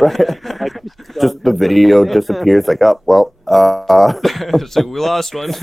right. Just the video disappears. Like, oh well. Uh, so we lost one.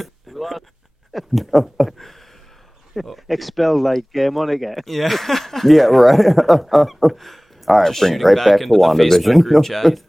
expel like uh, Monica. Yeah. yeah. Right. All right. Just bring it right back back to into the Facebook group WandaVision. chat.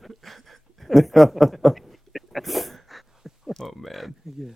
oh man. Yeah.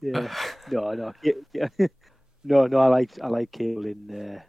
Yeah. no, no. Yeah, yeah. No, no. I like I like Cable in uh,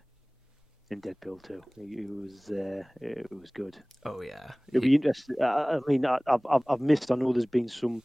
in Deadpool too. It was uh, it was good. Oh yeah. It'll be interesting. I, I mean, I, I've I've missed. I know there's been some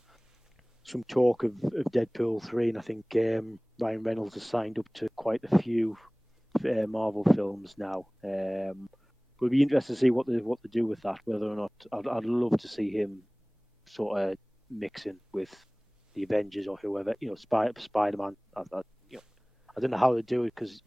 some talk of, of Deadpool three, and I think um, Ryan Reynolds has signed up to quite a few uh, Marvel films now. Um, it'll be interesting to see what they what they do with that. Whether or not I'd, I'd love to see him sort of mixing with the Avengers or whoever. You know, Spider Spider Man. I, I, you know, I don't know how they do it because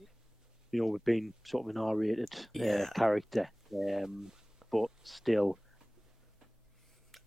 you know we've been sort of an R-rated Yeah. uh, character, um, but still.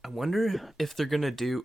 I wonder if they're gonna do.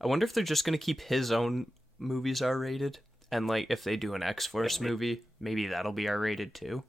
I wonder if they're just gonna keep his own movies R rated, and like if they do an X Force movie, maybe that'll be R rated too.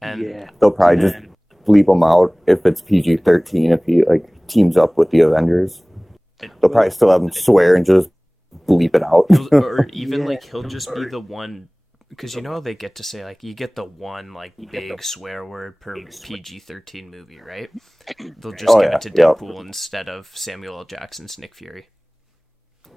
And yeah, They'll probably just bleep him out if it's PG thirteen. If he like teams up with the Avengers, they'll probably still have him swear and just bleep it out. or even Yeah. like he'll just be the one because you know they get to say like you get the one like big swear word per PG thirteen movie, right? They'll oh, just Oh, give yeah, it to yep. Deadpool instead of Samuel L. Jackson's Nick Fury.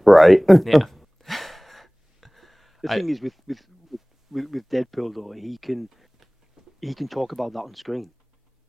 right. Yeah, the I- thing is with, with with with Deadpool though, he can he can talk about that on screen.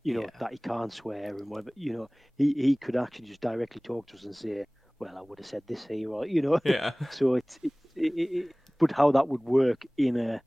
you know Yeah. that he can't swear and whatever. You know, he he could actually just directly talk to us and say, "Well, I would have said this here," or you know. Yeah. So it's it, it, it, it- but how that would work in a,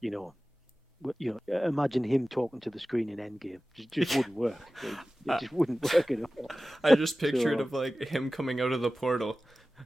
you know, you know, imagine him talking to the screen in Endgame. Just just wouldn't work. It, it just wouldn't work at all. I just pictured So- of like him coming out of the portal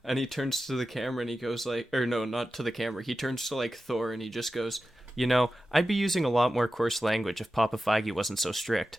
and he turns to the camera and he goes like or no, not to the camera. He turns to like Thor and he just goes, "You know, I'd be using a lot more coarse language if Papa Feige wasn't so strict."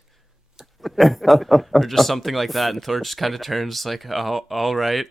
or just something like that and Thor just kind of turns like, "Oh, all right."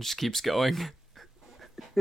Just keeps going.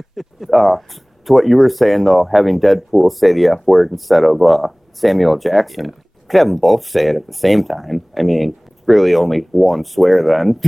uh, to what you were saying though, having Deadpool say the F word instead of uh, Samuel Jackson, could have them both say it at the same time. I mean, really only one swear then.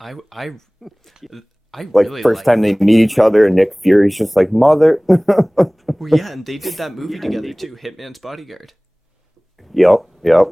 I I I like really first like- time they meet each other, and Nick Fury's just like mother. Well, yeah, and they did that movie together too, Hitman's Bodyguard. yep, yep.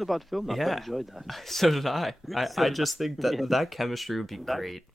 It wasn't a bad, it wasn't a bad film. I Yeah. quite enjoyed that. So did I. I, I just think that Yeah. that chemistry would be great. Oh,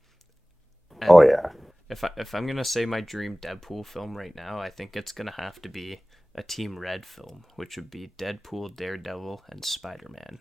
and Oh yeah. If I if I'm gonna say my dream Deadpool film right now, I think it's gonna have to be a Team Red film, which would be Deadpool, Daredevil, and Spider Man.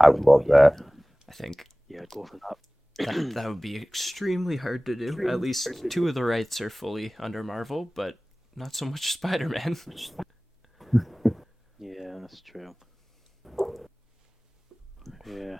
I would love that. I think Yeah, go for that. that, that would be extremely hard to do. At least two of the rights are fully under Marvel, but not so much Spider Man. Yeah, that's true. Yeah.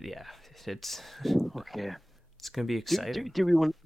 yeah, it's Okay. it's gonna be Do, exciting. do, do we want?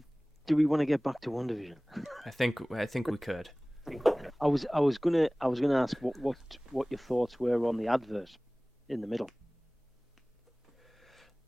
Do we want to get back to WandaVision? I think I think we could. I was I was gonna I was gonna ask what what what your thoughts were on the advert in the middle.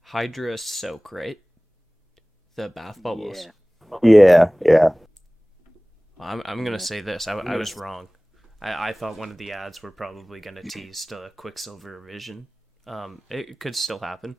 Hydra soak, right? The bath bubbles. Yeah. Yeah, yeah. I'm I'm gonna say this. I, I was wrong. I, I thought one of the ads were probably gonna tease the Quicksilver Vision. Um, it could still happen.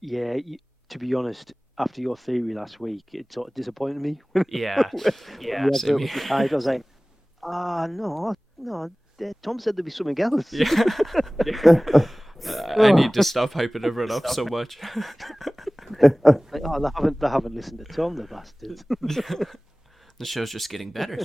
Yeah. You, to be honest, after your theory last week, it sort of disappointed me. Yeah, yeah. The same advert was here. behind, I was like, ah, no, no. Tom said there'd be something else. yeah. Uh, I need to stop hyping everyone up so much. Like, oh, they haven't they haven't listened to Tom, the bastards. the show's just getting better.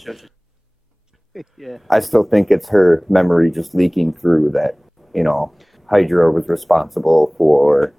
yeah. I still think it's her memory just leaking through that, you know, Hydra was responsible for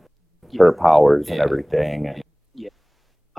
her powers and everything. And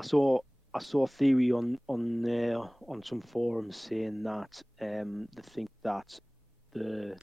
I saw I saw a theory on on uh, on some forums saying that um, they think that the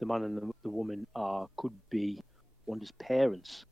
the man and the, the woman are could be Wanda's parents,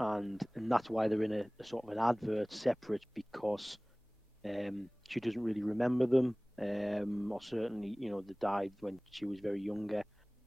and and that's why they're in a, a sort of an advert separate because um, she doesn't really remember them, um, or certainly you know they died when she was very younger,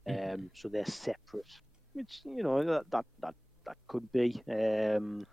um, so they're separate, which you know that that that, that could be. Um,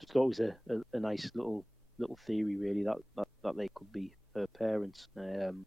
just thought it was a, a, a nice little little theory, really, that, that, that they could be her parents. Um,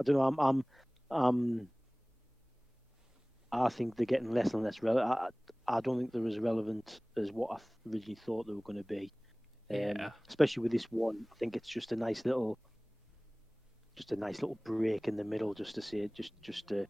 I don't know. I'm, I'm, I'm I think they're getting less and less relevant. I, I don't think they're as relevant as what I originally thought they were going to be. Um, Yeah. Especially with this one, I think it's just a nice little, just a nice little break in the middle, just to see it, just just to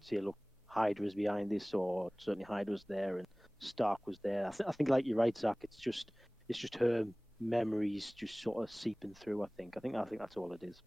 say, look, Hydra's behind this, or certainly Hydra's there, and Stark was there. I, th- I think, like you're right, Zach. It's just it's just her memories just sort of seeping through. I think. I think. I think that's all it is.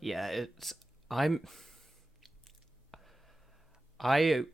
Yeah, it's I'm I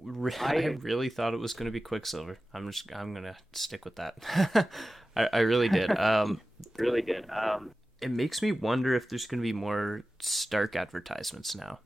re- I really thought it was going to be Quicksilver. I'm just I'm going to stick with that. I I really did. Um Really good. Um, it makes me wonder if there's going to be more Stark advertisements now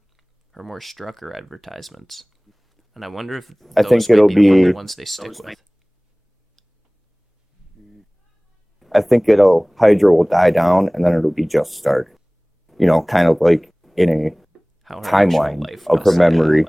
or more Strucker advertisements. And I wonder if I think it'll be, of the ones they stick with. might- I think it'll Hydra will die down, and then it'll be just Stark. You know, kind of like in a How timeline of her memory.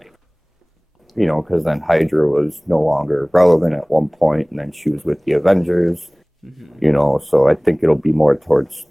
you know, because then Hydra was no longer relevant at one point, and then she was with the Avengers. Mhm. You know, so I think it'll be more towards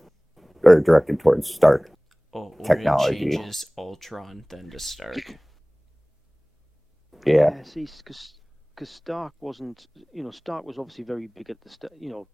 or directed towards Stark. Oh, or Technology. it changes Ultron then to Stark. Yeah, see, because Stark wasn't, you know, Stark was obviously very big at the start, you know,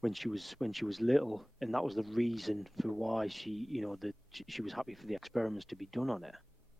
when she was when she was little, and that was the reason for why she, you know, that she, she was happy for the experiments to be done on her.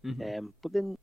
Mhm. Um, but then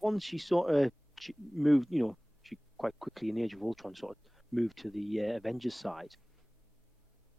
once she sort of she moved, you know, she quite quickly in the Age of Ultron sort of moved to the uh, Avengers side.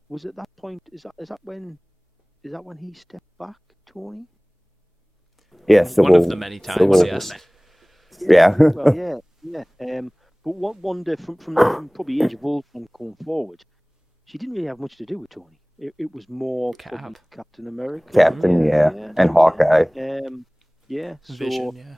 Was it that point? Is that is that when? Is that when he stepped back? Tony? Yeah, so One of the many times, Civil- yes. Yeah, Well, yeah, yeah. Um, but what wonder from from, from probably Age of Ultron going forward, she didn't really have much to do with Tony. It, it was more Cap. Captain America. Captain, yeah, yeah. and Hawkeye. Um, yeah. So, Vision, yeah.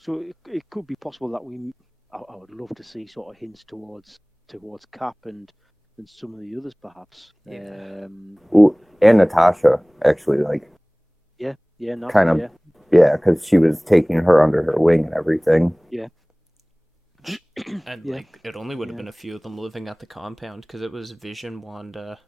so it, it could be possible that we. I, I would love to see sort of hints towards towards Cap and and some of the others perhaps. Yeah. Um, Ooh, and Natasha actually, like, yeah, yeah, not, Kind of- Yeah. yeah, because she was taking her under her wing and everything. Yeah. and Yeah. like, it only would have Yeah. been a few of them living at the compound because it was Vision, Wanda,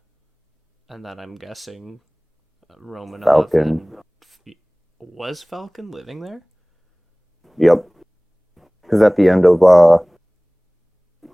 and then I'm guessing uh, Romanoff. Falcon. and- Was Falcon living there? Yep. Because at the end of uh,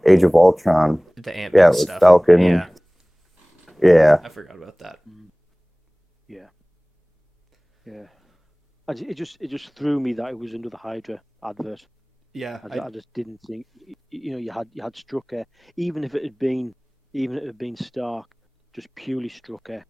Age of Ultron, The Ant Yeah, Man it was stuff. Falcon. Yeah, yeah, I forgot about that. Yeah. Yeah. I ju- it just it just threw me that it was another Hydra advert. Yeah, I, ju- I just didn't think you know you had you had Strucker, even if it had been even if it had been Stark, just purely Strucker,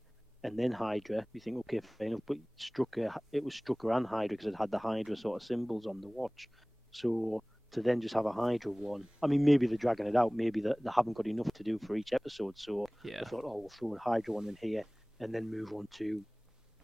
and then Hydra. You think okay, fair enough, but Strucker it was Strucker and Hydra because it had the Hydra sort of symbols on the watch. So to then just have a Hydra one, I mean maybe they're dragging it out, maybe they, they haven't got enough to do for each episode, so yeah. I thought, oh, we'll throw a Hydra one in here and then move on to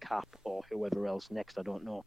Cap or whoever else next. I don't know.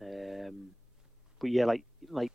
Um, but yeah, like like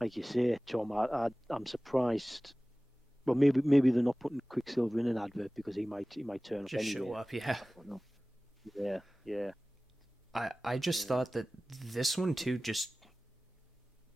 like you say, Tom, I, I I'm surprised. Well, maybe maybe they're not putting Quicksilver in an advert because he might he might turn up Just anyway. show up. Yeah. I don't know. Yeah, yeah, I I just Yeah. thought that this one too just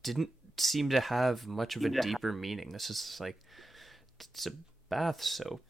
didn't seem to have much of a Yeah. deeper meaning. This is like it's a bath soap.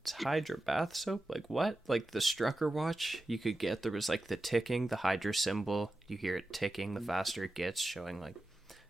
It's Hydra bath soap. Like what? Like the Strucker watch you could get. There was like the ticking, the Hydra symbol. You hear it ticking. The faster it gets, showing like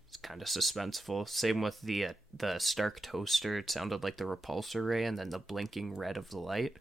it's kind of suspenseful. Same with the uh, the Stark toaster. It sounded like the repulsor ray, and then the blinking red of the light.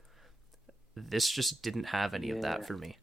This just didn't have any of that for me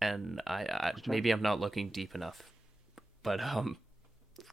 and I, I maybe I'm not looking deep enough, but um,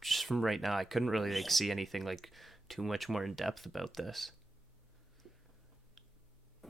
just from right now, I couldn't really like see anything like too much more in depth about this.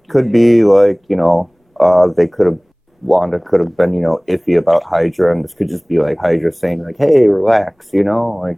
could be like you know, uh, they could have Wanda could have been you know iffy about Hydra, and this could just be like Hydra saying like, "Hey, relax," you know, like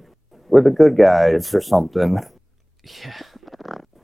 we're the good guys or something. Yeah,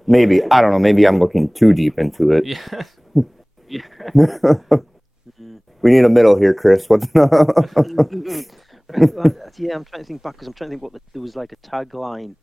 Maybe I don't know. Maybe I'm looking too deep into it. yeah. Mm. we need a middle here, Chris. What? Yeah, I'm trying to think back because I'm trying to think what the, there was like a tagline.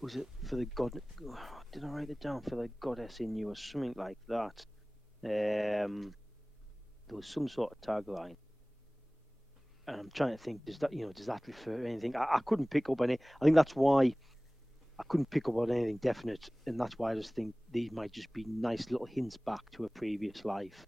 Was it for the god? Did I write it down for the goddess in you or something like that? Um, there was some sort of tagline, and I'm trying to think. Does that you know? Does that refer to anything? I, I couldn't pick up any. I think that's why I couldn't pick up on anything definite, and that's why I just think these might just be nice little hints back to a previous life,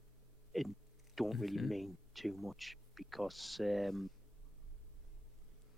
and don't really Mhm. mean too much because. Um,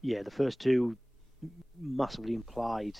yeah, the first two massively implied,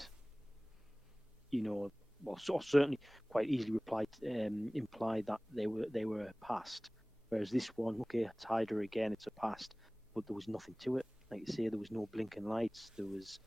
you know, well, so certainly quite easily replied, um, implied that they were they were past. Whereas this one, okay, it's Hydra again, it's a past, but there was nothing to it. Like you say, there was no blinking lights, there was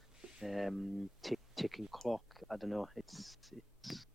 um, tick ticking clock. I don't know. It's it's,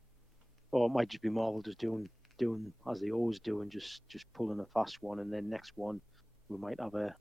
or it might just be Marvel just doing doing as they always do and just just pulling a fast one, and then next one we might have a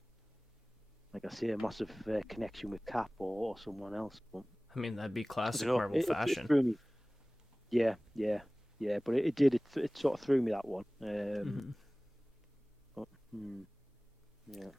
like I say, a massive uh, connection with Cap or, or someone else. But I mean, that'd be classic don't know, Marvel it- it- it fashion. me. Yeah, yeah, yeah. But it, it did. It, it sort of threw me that one. Um, Mhm. but, hmm, yeah.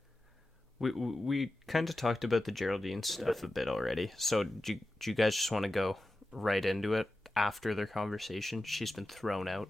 We we, we kind of talked about the Geraldine stuff a bit already. So do you, do you guys just want to go right into it after their conversation? She's been thrown out.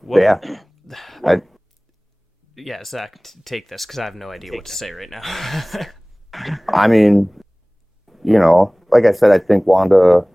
What, yeah, I Yeah, Zach, take this because I have no idea what to say right now. I mean, you know, like I said, I think Wanda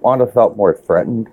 Wanda felt more threatened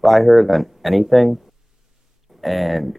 by her than anything. And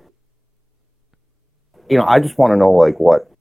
you know, I just want to know like what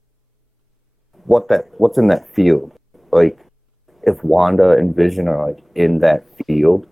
what that what's in that field. Like if Wanda and Vision are like in that field,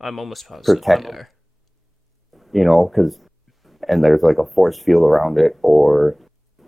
I'm almost positive Protect- they you know, because and there's like a force field around it, or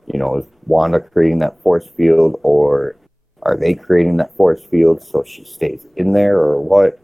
you know, is Wanda creating that force field, or are they creating that force field so she stays in there, or what?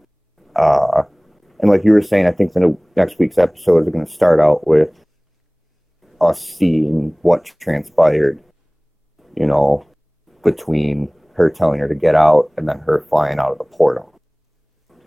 Uh, and like you were saying, I think the next week's episode is going to start out with us seeing what transpired, you know, between her telling her to get out and then her flying out of the portal.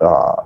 Uh,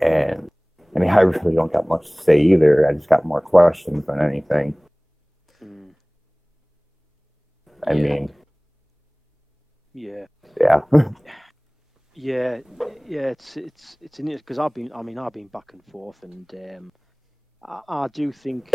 and I mean, I really don't got much to say either. I just got more questions than anything. Mm, I Yeah. mean, yeah. yeah. Yeah, yeah, it's it's it's in because I've been, I mean, I've been back and forth, and um, I, I do think,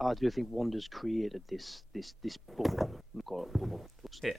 I do think Wanda's created this this this bubble. We call it bubble. Yeah.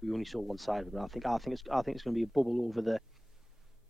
We only saw one side of it. I think I think it's I think it's going to be a bubble over the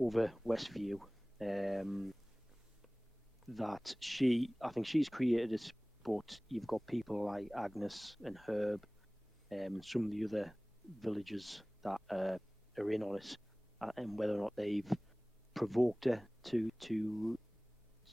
over Westview. Um, that she, I think she's created it, but you've got people like Agnes and Herb, um, some of the other villagers that uh, are in on it, uh, and whether or not they've provoked her to to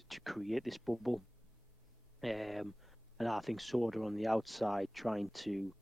to create this bubble. Um, and I think Sword are on the outside trying to.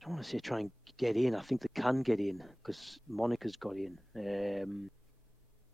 I don't want to say try and get in. I think they can get in because Monica's got in. Um,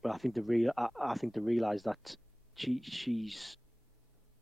but I think the real. I, I think they realise that she she's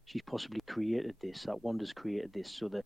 she's possibly created this. That Wanda's created this, so that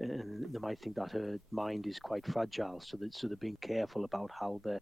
and they might think that her mind is quite fragile. So that so they're being careful about how they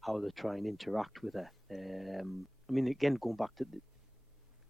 how they try and interact with her. Um, I mean, again, going back to the,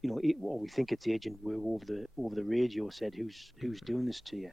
you know, it, well, we think it's Agent Woo over the over the radio said, "Who's who's doing this to you?"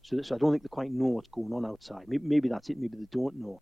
So, so I don't think they quite know what's going on outside. Maybe, maybe that's it. Maybe they don't know.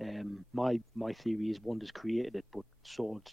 Um, my my theory is Wanda's created it, but Swords,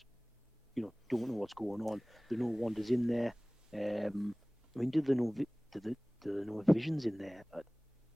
you know, don't know what's going on. They know Wanda's in there. Um, I mean, do they know? Do they, do they know Vision's in there? Uh,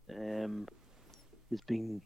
Um, there's been,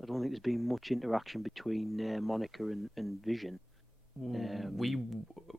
I don't think there's been much interaction between uh, Monica and, and Vision. Um, we,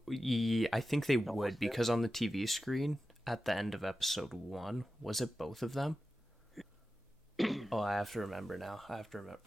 yeah, I think they would because on the TV screen at the end of episode one, was it both of them? oh, I have to remember now. I have to remember.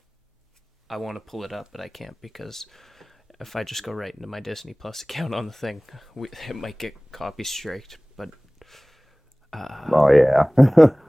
I want to pull it up, but I can't because if I just go right into my Disney Plus account on the thing, we, it might get copy striked. But uh, oh yeah.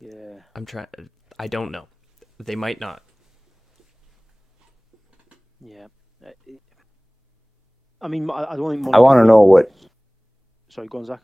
Yeah. I'm trying. I don't know. They might not. Yeah. Uh, I mean, I, I don't think. I want to know what Sorry, go on, Zach.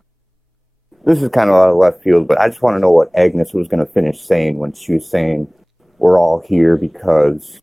this is kind of out of left field, but I just want to know what Agnes was going to finish saying when she was saying, "We're all here because,"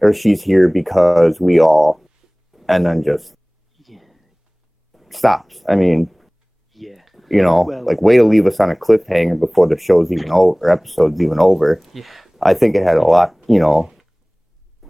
or "She's here because we all," and then just Yeah. stops. I mean, Yeah. you know, Well- like way to leave us on a cliffhanger before the show's even over, or episode's even over. Yeah. I think it had a lot, you know,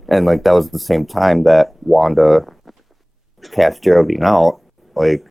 and like that was the same time that Wanda cast Geraldine out. Like,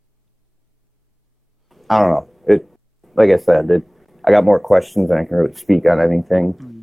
I don't know. It, like I said, it, I got more questions than I can really speak on anything. Mm.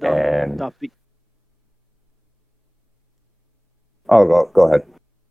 Th- that, And that be- oh, go go ahead.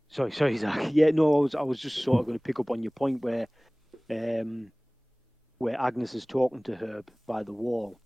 Sorry, sorry, Zach. Yeah, no, I was, I was just sort of going to pick up on your point where, um, where Agnes is talking to Herb by the wall,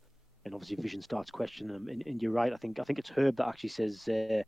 and obviously Vision starts questioning him. And, and you're right. I think, I think it's Herb that actually says uh,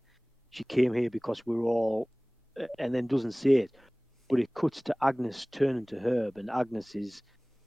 she came here because we're all, uh, and then doesn't say it, but it cuts to Agnes turning to Herb, and Agnes is,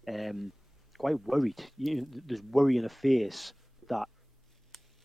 um, quite worried. You know, there's worry in her face that.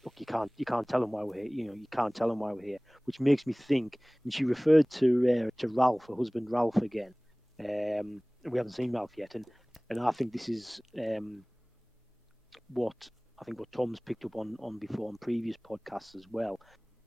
Look, you can't you can't tell them why we're here. You know, you can't tell him why we're here, which makes me think and she referred to uh, to Ralph, her husband Ralph, again. Um, we haven't seen Ralph yet, and and I think this is um, what I think what Tom's picked up on on before on previous podcasts as well.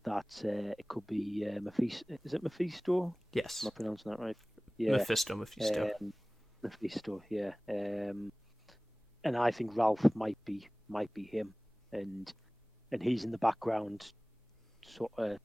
That uh, it could be uh, Mephisto. Is it Mephisto? Yes. Am I pronouncing that right? Yeah, Mephisto, Mephisto. um, Mephisto. Yeah, um, and I think Ralph might be might be him, and and he's in the background, sort of.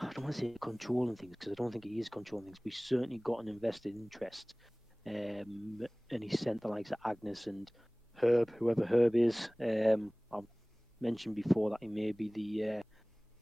I don't want to say controlling things because I don't think he is controlling things. But he's certainly got an invested interest, um, and he sent the likes of Agnes and Herb, whoever Herb is. Um, I've mentioned before that he may be the uh,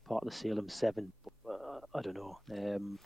part of the Salem Seven, but uh, I don't know. Um,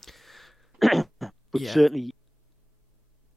but Yeah. certainly,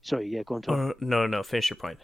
sorry, yeah, go on, Tom. Oh, no, no, finish your point.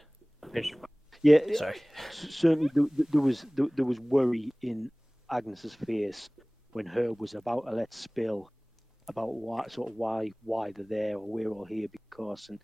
Yeah, Sorry. certainly there, there was there, there was worry in Agnes's face when Herb was about to let spill about why sort of why why they're there or we're all here because and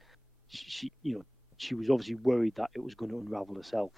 she, she you know she was obviously worried that it was going to unravel herself.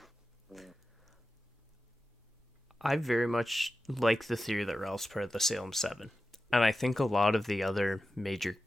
I very much like the theory that Ralph's part of the Salem Seven, and I think a lot of the other major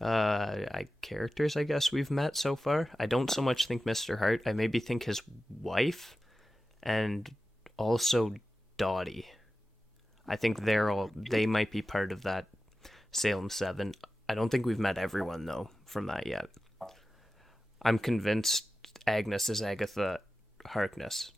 uh I, characters I guess we've met so far. I don't so much think Mr. Hart. I maybe think his wife and also Dottie. I think they're all they might be part of that Salem 7. I don't think we've met everyone though from that yet. I'm convinced Agnes is Agatha Harkness.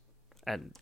And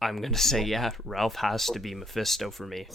I'm going to say yeah, Ralph has to be Mephisto for me.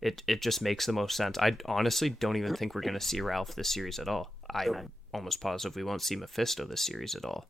It it just makes the most sense. I honestly don't even think we're going to see Ralph this series at all. I'm almost positive we won't see Mephisto this series at all.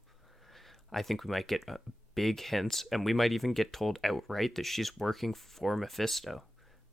I think we might get uh, big hints, and we might even get told outright that she's working for Mephisto.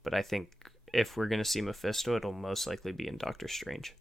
But I think if we're going to see Mephisto, it'll most likely be in Doctor Strange.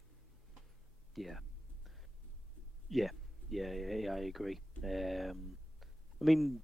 Yeah. Yeah, yeah, yeah, yeah I agree. Um, I mean,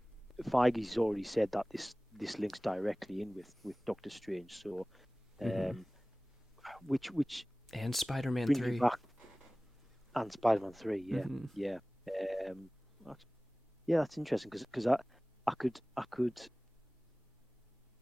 Feige's already said that this this links directly in with, with Doctor Strange. So, um, mm-hmm. which which and Spider Man three back, and Spider Man three, yeah, mm-hmm. yeah, um, yeah. That's interesting because because I I could I could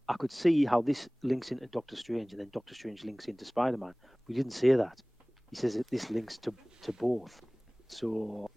I could see how this links into Doctor Strange and then Doctor Strange links into Spider Man. We didn't say that. He says that this links to to both. So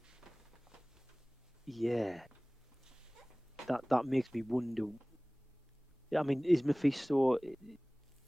yeah, that that makes me wonder I mean, is Mephisto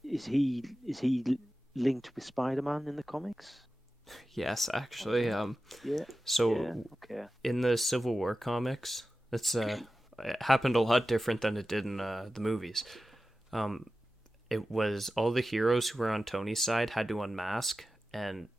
is he is he linked with Spider-Man in the comics? Yes, actually. Um, yeah. So yeah, okay. in the Civil War comics, it's uh, it happened a lot different than it did in uh, the movies. Um, it was all the heroes who were on Tony's side had to unmask and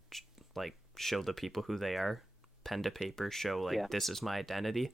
like show the people who they are, pen to paper, show like yeah. this is my identity.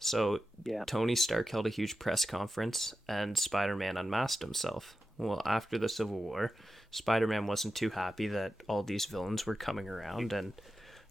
So yeah. Tony Stark held a huge press conference and Spider Man unmasked himself. Well, after the Civil War, Spider Man wasn't too happy that all these villains were coming around and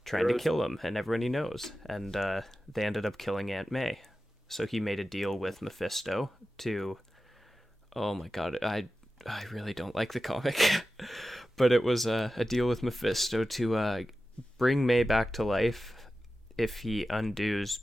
trying to kill him and everyone he knows. And uh, they ended up killing Aunt May. So he made a deal with Mephisto to. Oh my god, I I really don't like the comic. but it was a, a deal with Mephisto to uh, bring May back to life if he undoes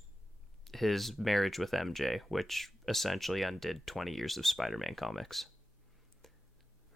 his marriage with MJ, which essentially undid 20 years of Spider Man comics.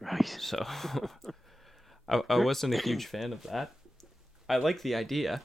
Right. So I, I wasn't a huge fan of that. I like the idea.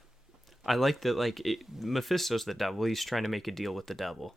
I like that, like, it, Mephisto's the devil. He's trying to make a deal with the devil.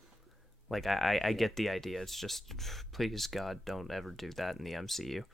Like, I, I, I get the idea. It's just, please, God, don't ever do that in the MCU.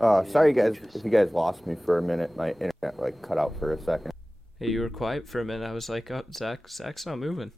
Uh, sorry, guys, if you guys lost me for a minute. My internet, like, cut out for a second. Hey, you were quiet for a minute. I was like, oh, Zach, Zach's not moving.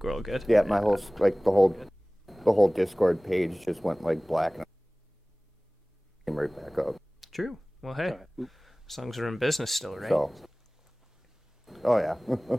We're all good. Yeah, my whole like the whole the whole Discord page just went like black and came right back up. True. Well, hey, right. as long as we're in business still, right? So, oh yeah.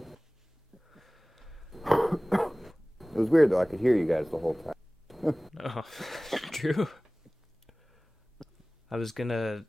it was weird though. I could hear you guys the whole time. oh, true. I was gonna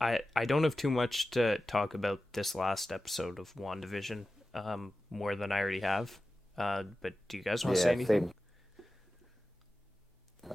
I I don't have too much to talk about this last episode of WandaVision, um, more than I already have. Uh, but do you guys want to yeah, say anything? Same.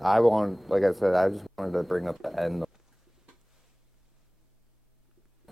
I want, like I said, I just wanted to bring up the end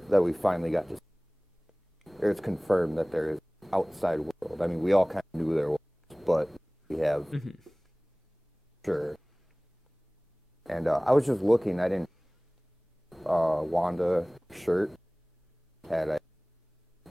that we finally got to. It's confirmed that there is outside world. I mean, we all kind of knew there was, but we have mm-hmm. sure. And uh, I was just looking. I didn't uh, Wanda shirt had a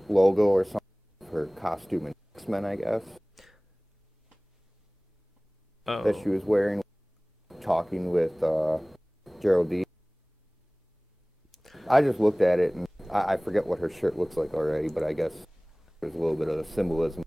logo or something for her costume in X Men, I guess. Oh. That she was wearing, talking with uh, Geraldine. I just looked at it and I, I forget what her shirt looks like already, but I guess there's a little bit of symbolism.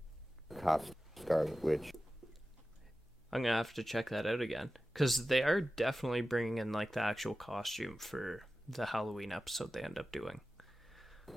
Costume Scarlet Witch. I'm gonna have to check that out again because they are definitely bringing in like the actual costume for the Halloween episode they end up doing.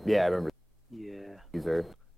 Yeah, I remember. Yeah. These.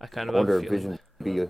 I kind of wonder if Vision be.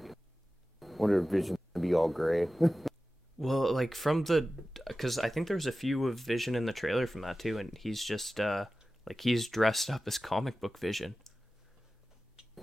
Wonder if Vision be all gray. well, like from the, because I think there's a few of Vision in the trailer from that too, and he's just uh like he's dressed up as comic book Vision.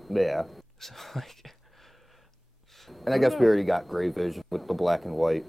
Yeah. So like. And I guess we already got Gray Vision with the black and white.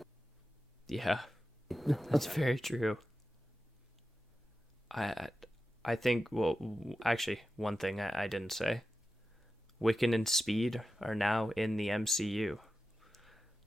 Yeah, that's very true. I I think well actually one thing I, I didn't say. Wiccan and Speed are now in the MCU.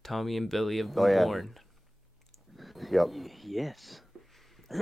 Tommy and Billy have been Oh, yeah. born. Yep. Yes.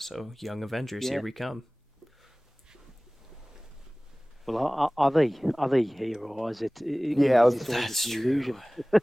So, Young Avengers, Yeah. here we come. Well, are, are they are they here or is it? i- i- Yeah, is was- That's true.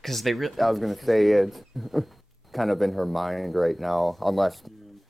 Because they really. I was gonna say it's kind of in her mind right now, unless mm.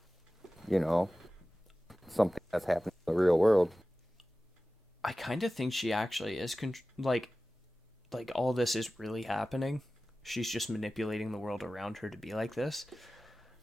you know something that's happening in the real world. I kind of think she actually is con- like like all this is really happening. She's just manipulating the world around her to be like this.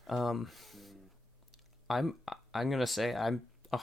Um I'm I'm going to say I'm uh,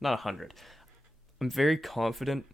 not a 100. I'm very confident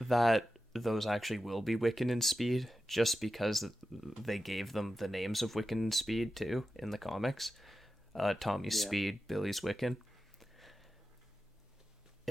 that those actually will be Wiccan and Speed just because they gave them the names of Wiccan and Speed too in the comics. Uh, Tommy's Yeah. Speed, Billy's Wiccan.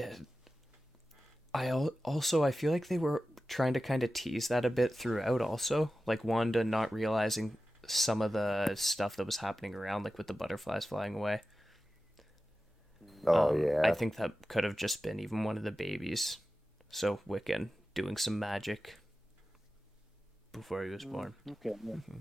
It- I also I feel like they were trying to kind of tease that a bit throughout also, like Wanda not realizing some of the stuff that was happening around like with the butterflies flying away. Oh Um, yeah, I think that could have just been even one of the babies. So Wiccan doing some magic before he was born. Okay. Yeah. Mm-hmm.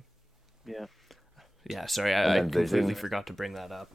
yeah. Yeah, sorry, I, I then completely Vision. forgot to bring that up.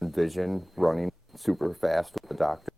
Vision running super fast with the doctor.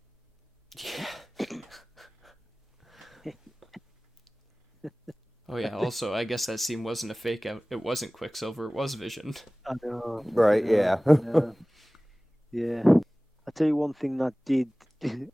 Yeah. Oh yeah, also I guess that scene wasn't a fake out. It wasn't Quicksilver, it was Vision. I know. Right? Yeah. yeah. yeah. I tell you one thing that did.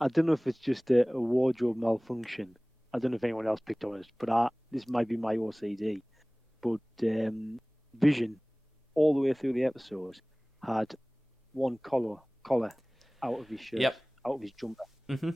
I don't know if it's just a, a wardrobe malfunction. I don't know if anyone else picked on it, but I, this might be my OCD. But um, Vision, all the way through the episode, had one collar collar out of his shirt, Yep. out of his jumper. hmm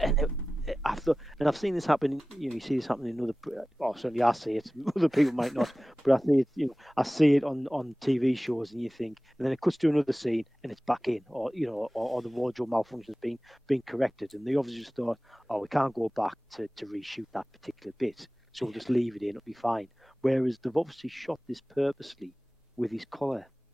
and it, it, I thought, and I've seen this happen. You know, you see this happening in other. Oh, certainly I see it. Other people might not, but I see it. You know, I see it on on TV shows, and you think, and then it cuts to another scene, and it's back in, or you know, or, or the wardrobe malfunction's being being corrected, and they obviously just thought, oh, we can't go back to to reshoot that particular bit, so we'll just leave it in. It'll be fine. Whereas they've obviously shot this purposely with his collar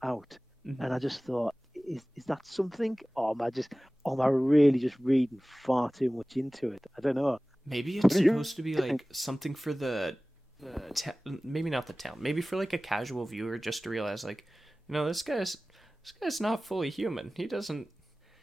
out, Mhm. and I just thought, is is that something? Or am I just, or am I really just reading far too much into it? I don't know. Maybe it's What do you supposed to be like something for the, the ta- maybe not the town. Maybe for like a casual viewer, just to realize like, you know, this guy's this guy's not fully human. He doesn't.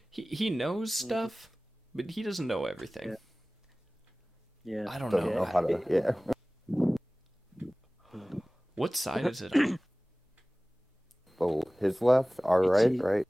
He he knows mm-hmm. stuff, but he doesn't know everything. Yeah. I don't Doesn't know. know how to. Yeah. What side is it on? Oh, his left, our It's right, he- right.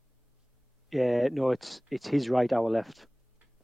Yeah, no, it's it's his right, our left.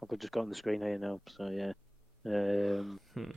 I've just got on the screen here now, so yeah. Um, Hmm.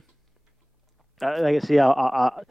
like I say, I, I,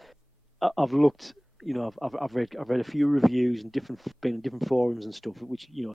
I, I've looked, you know, I've, I've, I've read, I've read a few reviews and different, been in different forums and stuff, which you know,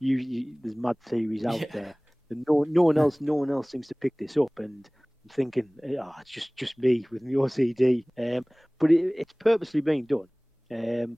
you, you there's mad theories out Yeah. there, and no, no one else, no one else seems to pick this up, and I'm thinking, ah, it's just, just me with my OCD, um, but it, it's purposely being done, um,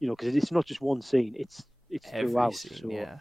you know, because it's not just one scene, it's, it's Every throughout, scene, so yeah.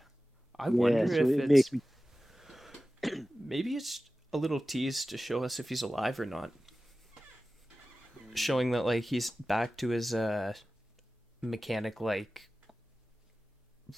I yeah, wonder so if it it's makes me maybe it's a little tease to show us if he's alive or not. Showing that like he's back to his uh mechanic like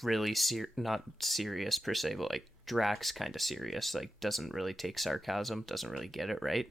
really ser- not serious per se, but like Drax kind of serious, like doesn't really take sarcasm, doesn't really get it right.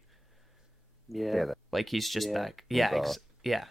Yeah, Yeah, that Like he's just Yeah. back. Yeah, Uh, ex- yeah.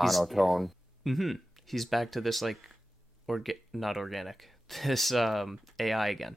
He's monotone. mhm. He's back to this like orga- not organic. This um AI again.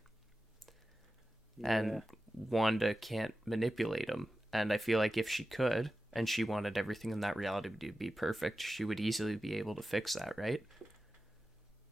and Wanda can't manipulate him. And I feel like if she could, and she wanted everything in that reality to be perfect, she would easily be able to fix that, right?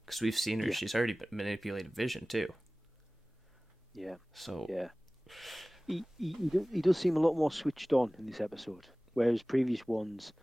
Because we've seen her; Yeah. she's already manipulated Vision too. yeah, So yeah. He, he, he does seem a lot more switched on in this episode, whereas previous ones,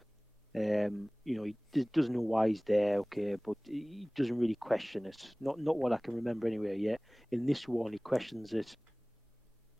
um, you know, he d- doesn't know why he's there, okay, but he doesn't really question it. Not not what I can remember anyway. Yet in this one, he questions it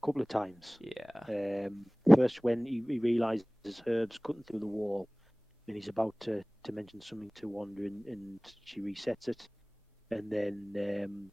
a couple of times. yeah, Um, first, when he, he realizes Herb's cutting through the wall, and he's about to, to mention something to Wanda, and, and she resets it, and then um,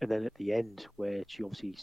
and then at the end, where she obviously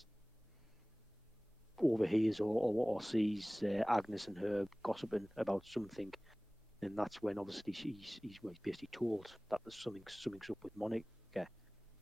overhears or, or, or sees uh, Agnes and Herb gossiping about something, and that's when obviously she's he's, well, he's basically told that there's something something's up with Monica,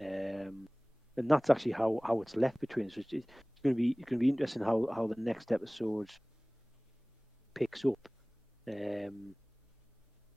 um, and that's actually how, how it's left between us. It's, it's going to be it's going to be interesting how, how the next episode picks up um,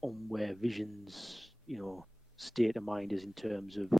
on where Vision's you know state of mind is in terms of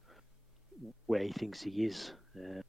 where he thinks he is. Uh,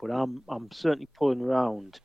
but I'm I'm certainly pulling around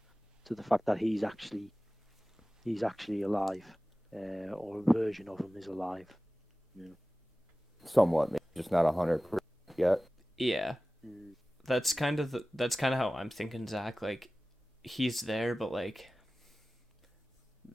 to the fact that he's actually he's actually alive, uh, or a version of him is alive. Somewhat, maybe just not a hundred percent yet. Yeah, Mm. that's kind of the, that's kind of how I'm thinking, Zach. Like, he's there, but like,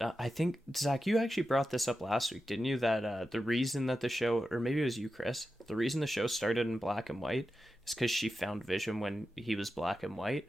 uh, I think Zach, you actually brought this up last week, didn't you? That uh, the reason that the show, or maybe it was you, Chris, the reason the show started in black and white is because she found Vision when he was black and white,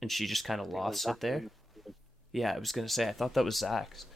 and she just kind of lost it there. Yeah, I was gonna say I thought that was Zach's,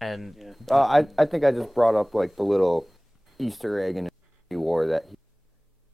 and Yeah. Uh, I I think I just brought up like the little Easter egg in Infinity War that he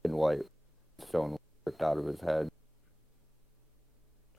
in white stone ripped out of his head.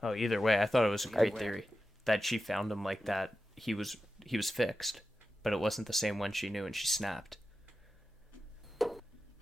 Oh, either way, I thought it was a great theory that she found him like that. He was he was fixed, but it wasn't the same one she knew, and she snapped.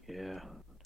Yeah.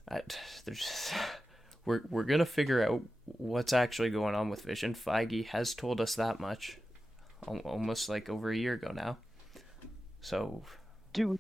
I, there's, we're we're gonna figure out what's actually going on with Vision. Feige has told us that much, almost like over a year ago now. So do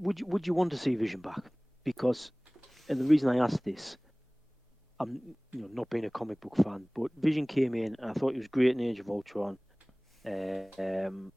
would you would you want to see Vision back? Because, and the reason I ask this, I'm you know not being a comic book fan, but Vision came in and I thought he was great in Age of Ultron. Um,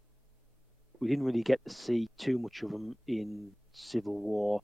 we didn't really get to see too much of him in Civil War,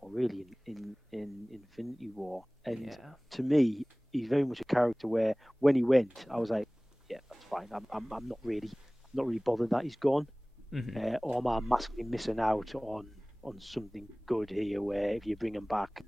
or really in in, in Infinity War. And yeah, to me, he's very much a character where when he went, I was like, yeah, that's fine. I'm I'm, I'm not really not really bothered that he's gone hmm uh, or am I massively missing out on on something good here? Where if you bring him back,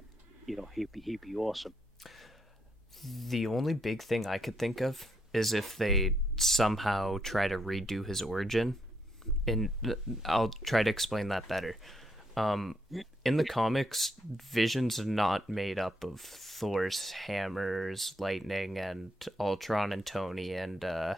you know he'd be he'd be awesome. the only big thing I could think of is if they somehow try to redo his origin, and I'll try to explain that better. Um, in the comics, Vision's not made up of Thor's hammers, lightning, and Ultron and Tony and uh,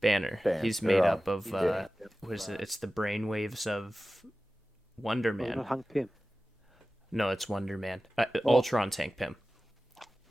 Banner. Banner, He's made yeah. up of uh, what is it? It's the brainwaves of Wonder Man. not Hank Pym. No, it's Wonder Man. Uh, Oh. Ultron's Hank Pym.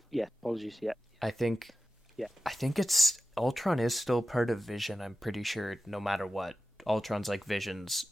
Yeah, apologies. Yeah, I think. Yeah. I think it's Ultron is still part of Vision. I'm pretty sure, no matter what, Ultron's like Vision's.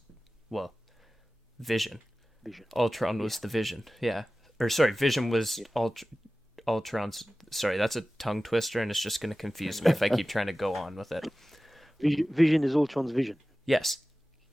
Well, Vision. Vision. Ultron was the Vision. Yeah. Or sorry, Vision was Ult- Ultron's. Sorry, that's a tongue twister, and it's just going to confuse me if I keep trying to go on with it. Vision, Vision is Ultron's vision. Yes.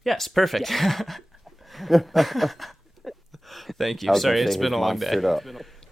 Yes. Perfect. Thank you. Sorry, it's been a long day. up.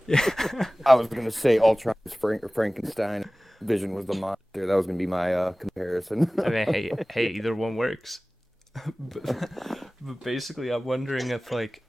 I was gonna say Ultron is Frank- Frankenstein. Vision was the monster. That was gonna be my uh, comparison. I mean, hey, hey, either one works. but, but basically, I'm wondering if like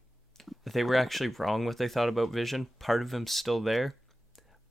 they were actually wrong what they thought about Vision. Part of him's still there,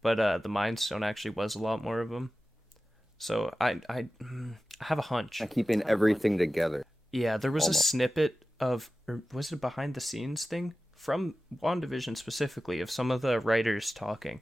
but uh, the Mind Stone actually was a lot more of him. So I I, mm, I have a hunch. I'm keeping everything together. Yeah, there was a snippet of, or was it a behind the scenes thing from WandaVision specifically of some of the writers talking,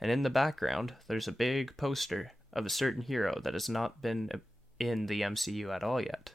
and in the background there's a big poster of a certain hero that has not been in the MCU at all yet,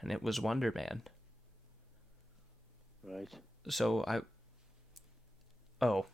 and it was Wonder Man. Right. So I. Oh,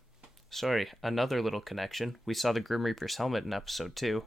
sorry. Another little connection. We saw the Grim Reaper's helmet in episode two.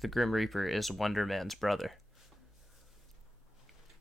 The Grim Reaper is Wonder Man's brother.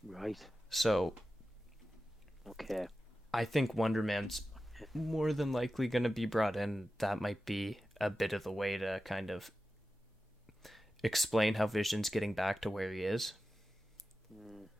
Right. So Okay. I think Wonder Man's more than likely going to be brought in. That might be a bit of the way to kind of explain how Vision's getting back to where he is. Just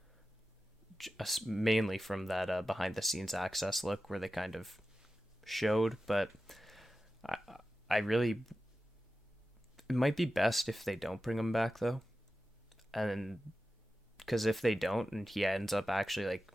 mainly from that uh, behind the scenes access look where they kind of showed, but I, I really. It might be best if they don't bring him back though. And because if they don't and he ends up actually like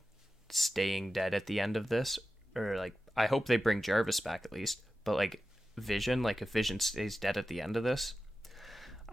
staying dead at the end of this or like I hope they bring Jarvis back at least but like Vision like if Vision stays dead at the end of this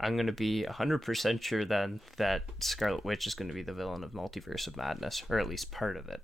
I'm going to be 100% sure then that Scarlet Witch is going to be the villain of Multiverse of Madness or at least part of it.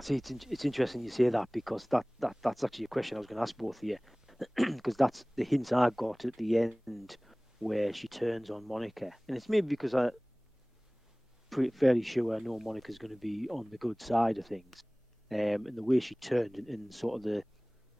See, it's in- it's interesting you say that because that, that that's actually a question I was going to ask both of you because that's the hint I got at the end where she turns on Monica, and it's maybe because I pretty fairly sure I know Monica's going to be on the good side of things, um, and the way she turned and, and sort of the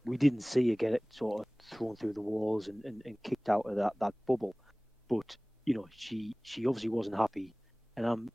we didn't see her get it sort of thrown through the walls and, and, and kicked out of that, that bubble, but you know, she she obviously wasn't happy, and I'm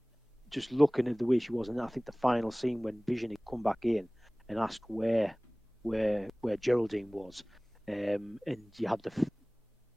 just looking at the way she was, and I think the final scene when Vision had come back in and asked where where where Geraldine was, um, and you had the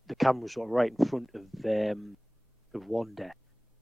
the camera sort of right in front of um, of Wanda,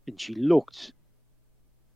and she looked,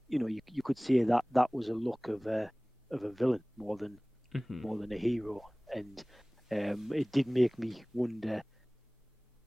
you know, you you could see that that was a look of a of a villain more than Mhm. more than a hero, and um, it did make me wonder: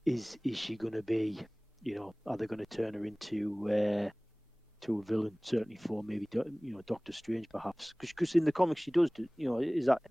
is is she going to be, you know, are they going to turn her into uh, to a villain? Certainly for maybe you know Doctor Strange, perhaps, because in the comics she does, do, you know, is that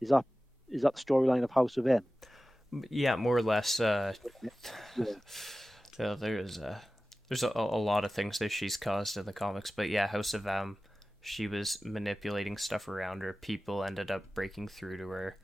is that is that the storyline of House of M? Yeah, more or less. Uh, Yeah. uh, there's uh, there's a, a lot of things that she's caused in the comics, but yeah, House of M, she was manipulating stuff around her. People ended up breaking through to her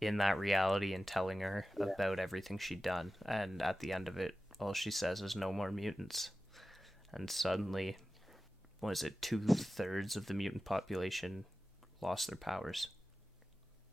in that reality and telling her about everything she'd done. And at the end of it, all she says is no more mutants. And suddenly, what is it? Two thirds of the mutant population lost their powers.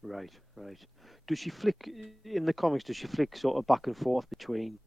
Right, right. Does she flick in the comics? Does she flick sort of back and forth between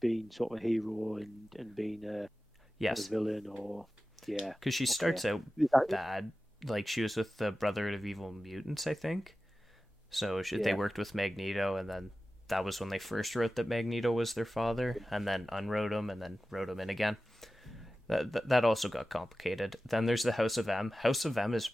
being sort of a hero and and being a, a Yes, villain, or yeah? because she starts out that- bad. Like she was with the Brotherhood of Evil Mutants, I think. So she, they worked with Magneto, and then that was when they first wrote that Magneto was their father, and then unwrote him, and then wrote him in again. That, that that also got complicated. Then there's the House of M. House of M is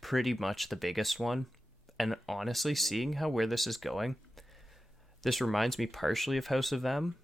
pretty much the biggest one, and honestly, seeing how where this is going, this reminds me partially of House of M,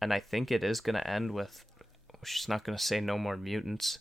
and I think it is going to end with. She's not going to say no more mutants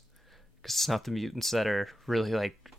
because it's not the mutants that are really like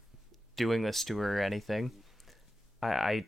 doing this to her or anything. I I,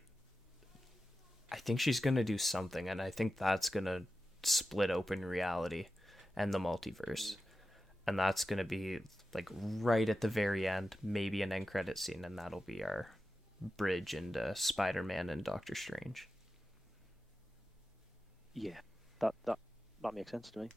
I think she's gonna do something, and I think that's gonna split open reality and the multiverse, and that's gonna be like right at the very end, maybe an end credit scene, and that'll be our bridge into Spider-Man and Doctor Strange. Yeah, that that that makes sense to me.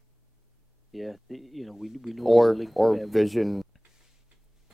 Yeah, you know, we we know or there's a link or. Vision,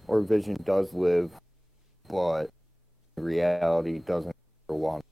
or Vision does live, but reality doesn't want.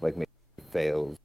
Like maybe it fails.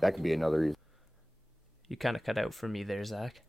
That could be another reason. You kind of cut out for me there, Zach.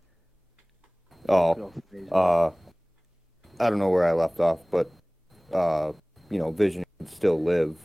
Oh, uh, I don't know where I left off, but uh, you know, Vision could still live,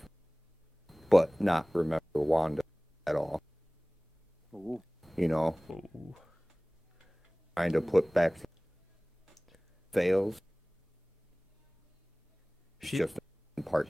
but not remember Wanda at all. Ooh, You know, Ooh. trying to put back fails. It's She- just in part.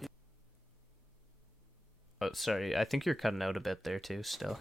Oh, sorry. I think you're cutting out a bit there too. Still.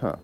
Huh.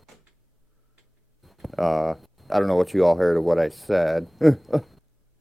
Uh, I don't know what you all heard of what I said. I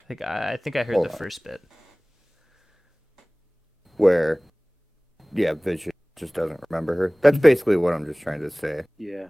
think I, I think I heard Hold the on. first bit. Where, yeah, Vision just doesn't remember her. That's basically what I'm just trying to say. yeah.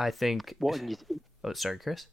I think. What? And you, Oh, sorry, Chris.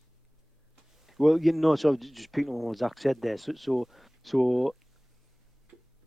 Well, you know, so just picking on what Zach said there. So, so, so,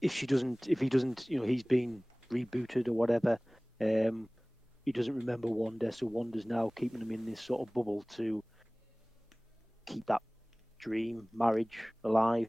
if she doesn't, if he doesn't, you know, he's been rebooted or whatever. Um, he doesn't remember Wanda, so Wanda's now keeping him in this sort of bubble to keep that dream marriage alive.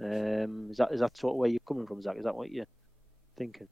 Um, is that is that sort of where you're coming from, Zach? Is that what you're thinking?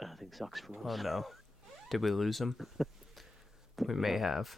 I think Zach's frozen. Oh no. Did we lose him? We may have.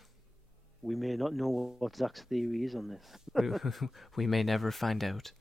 We may not know what Zach's theory is on this. We, we may never find out.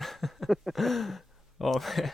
oh man.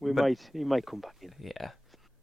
We But- might. He might come back in. Yeah.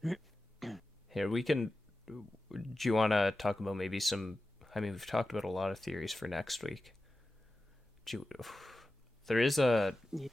Here we can. Do you want to talk about maybe some? I mean, we've talked about a lot of theories for next week. Do you, there is a Yeah.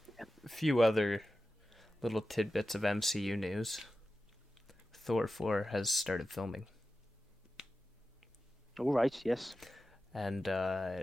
few other little tidbits of MCU news. Thor 4 has started filming, All right. Yes. and uh,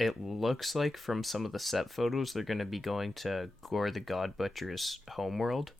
it looks like from some of the set photos they're going to be going to Gorr the God Butcher's homeworld.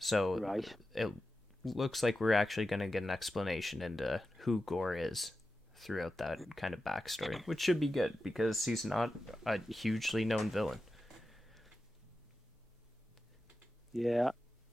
So Right. it looks like we're actually going to get an explanation into who Gorr is throughout that kind of backstory, which should be good because he's not a hugely known villain. Yeah.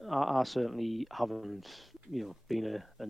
I, I certainly haven't, you know, been a, a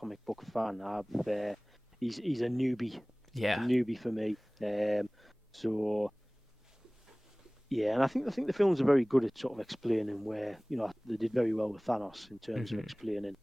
non-comic book fan. I've. Uh, he's he's a newbie. A Yeah, newbie for me. Um, so Yeah, and I think I think the films are very good at sort of explaining where you know they did very well with Thanos in terms Mhm. of explaining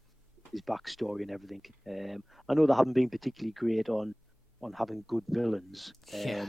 his backstory and everything. Um, I know they haven't been particularly great on on having good villains. Um, Yeah.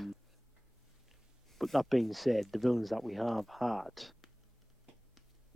But that being said, the villains that we have had,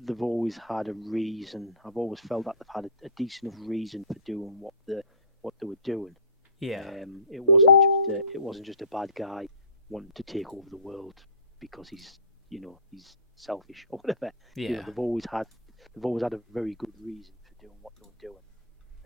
they've always had a reason. I've always felt that they've had a, a decent enough reason for doing what the what they were doing. Yeah. Um, it wasn't just a, it wasn't just a bad guy wanting to take over the world because he's you know he's selfish or whatever. You know, Yeah. they've always had they've always had a very good reason for doing what they were doing.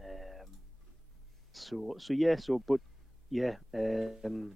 Um, so so yeah so but yeah um,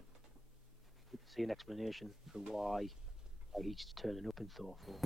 see an explanation for why why he's turning up in Thor 4.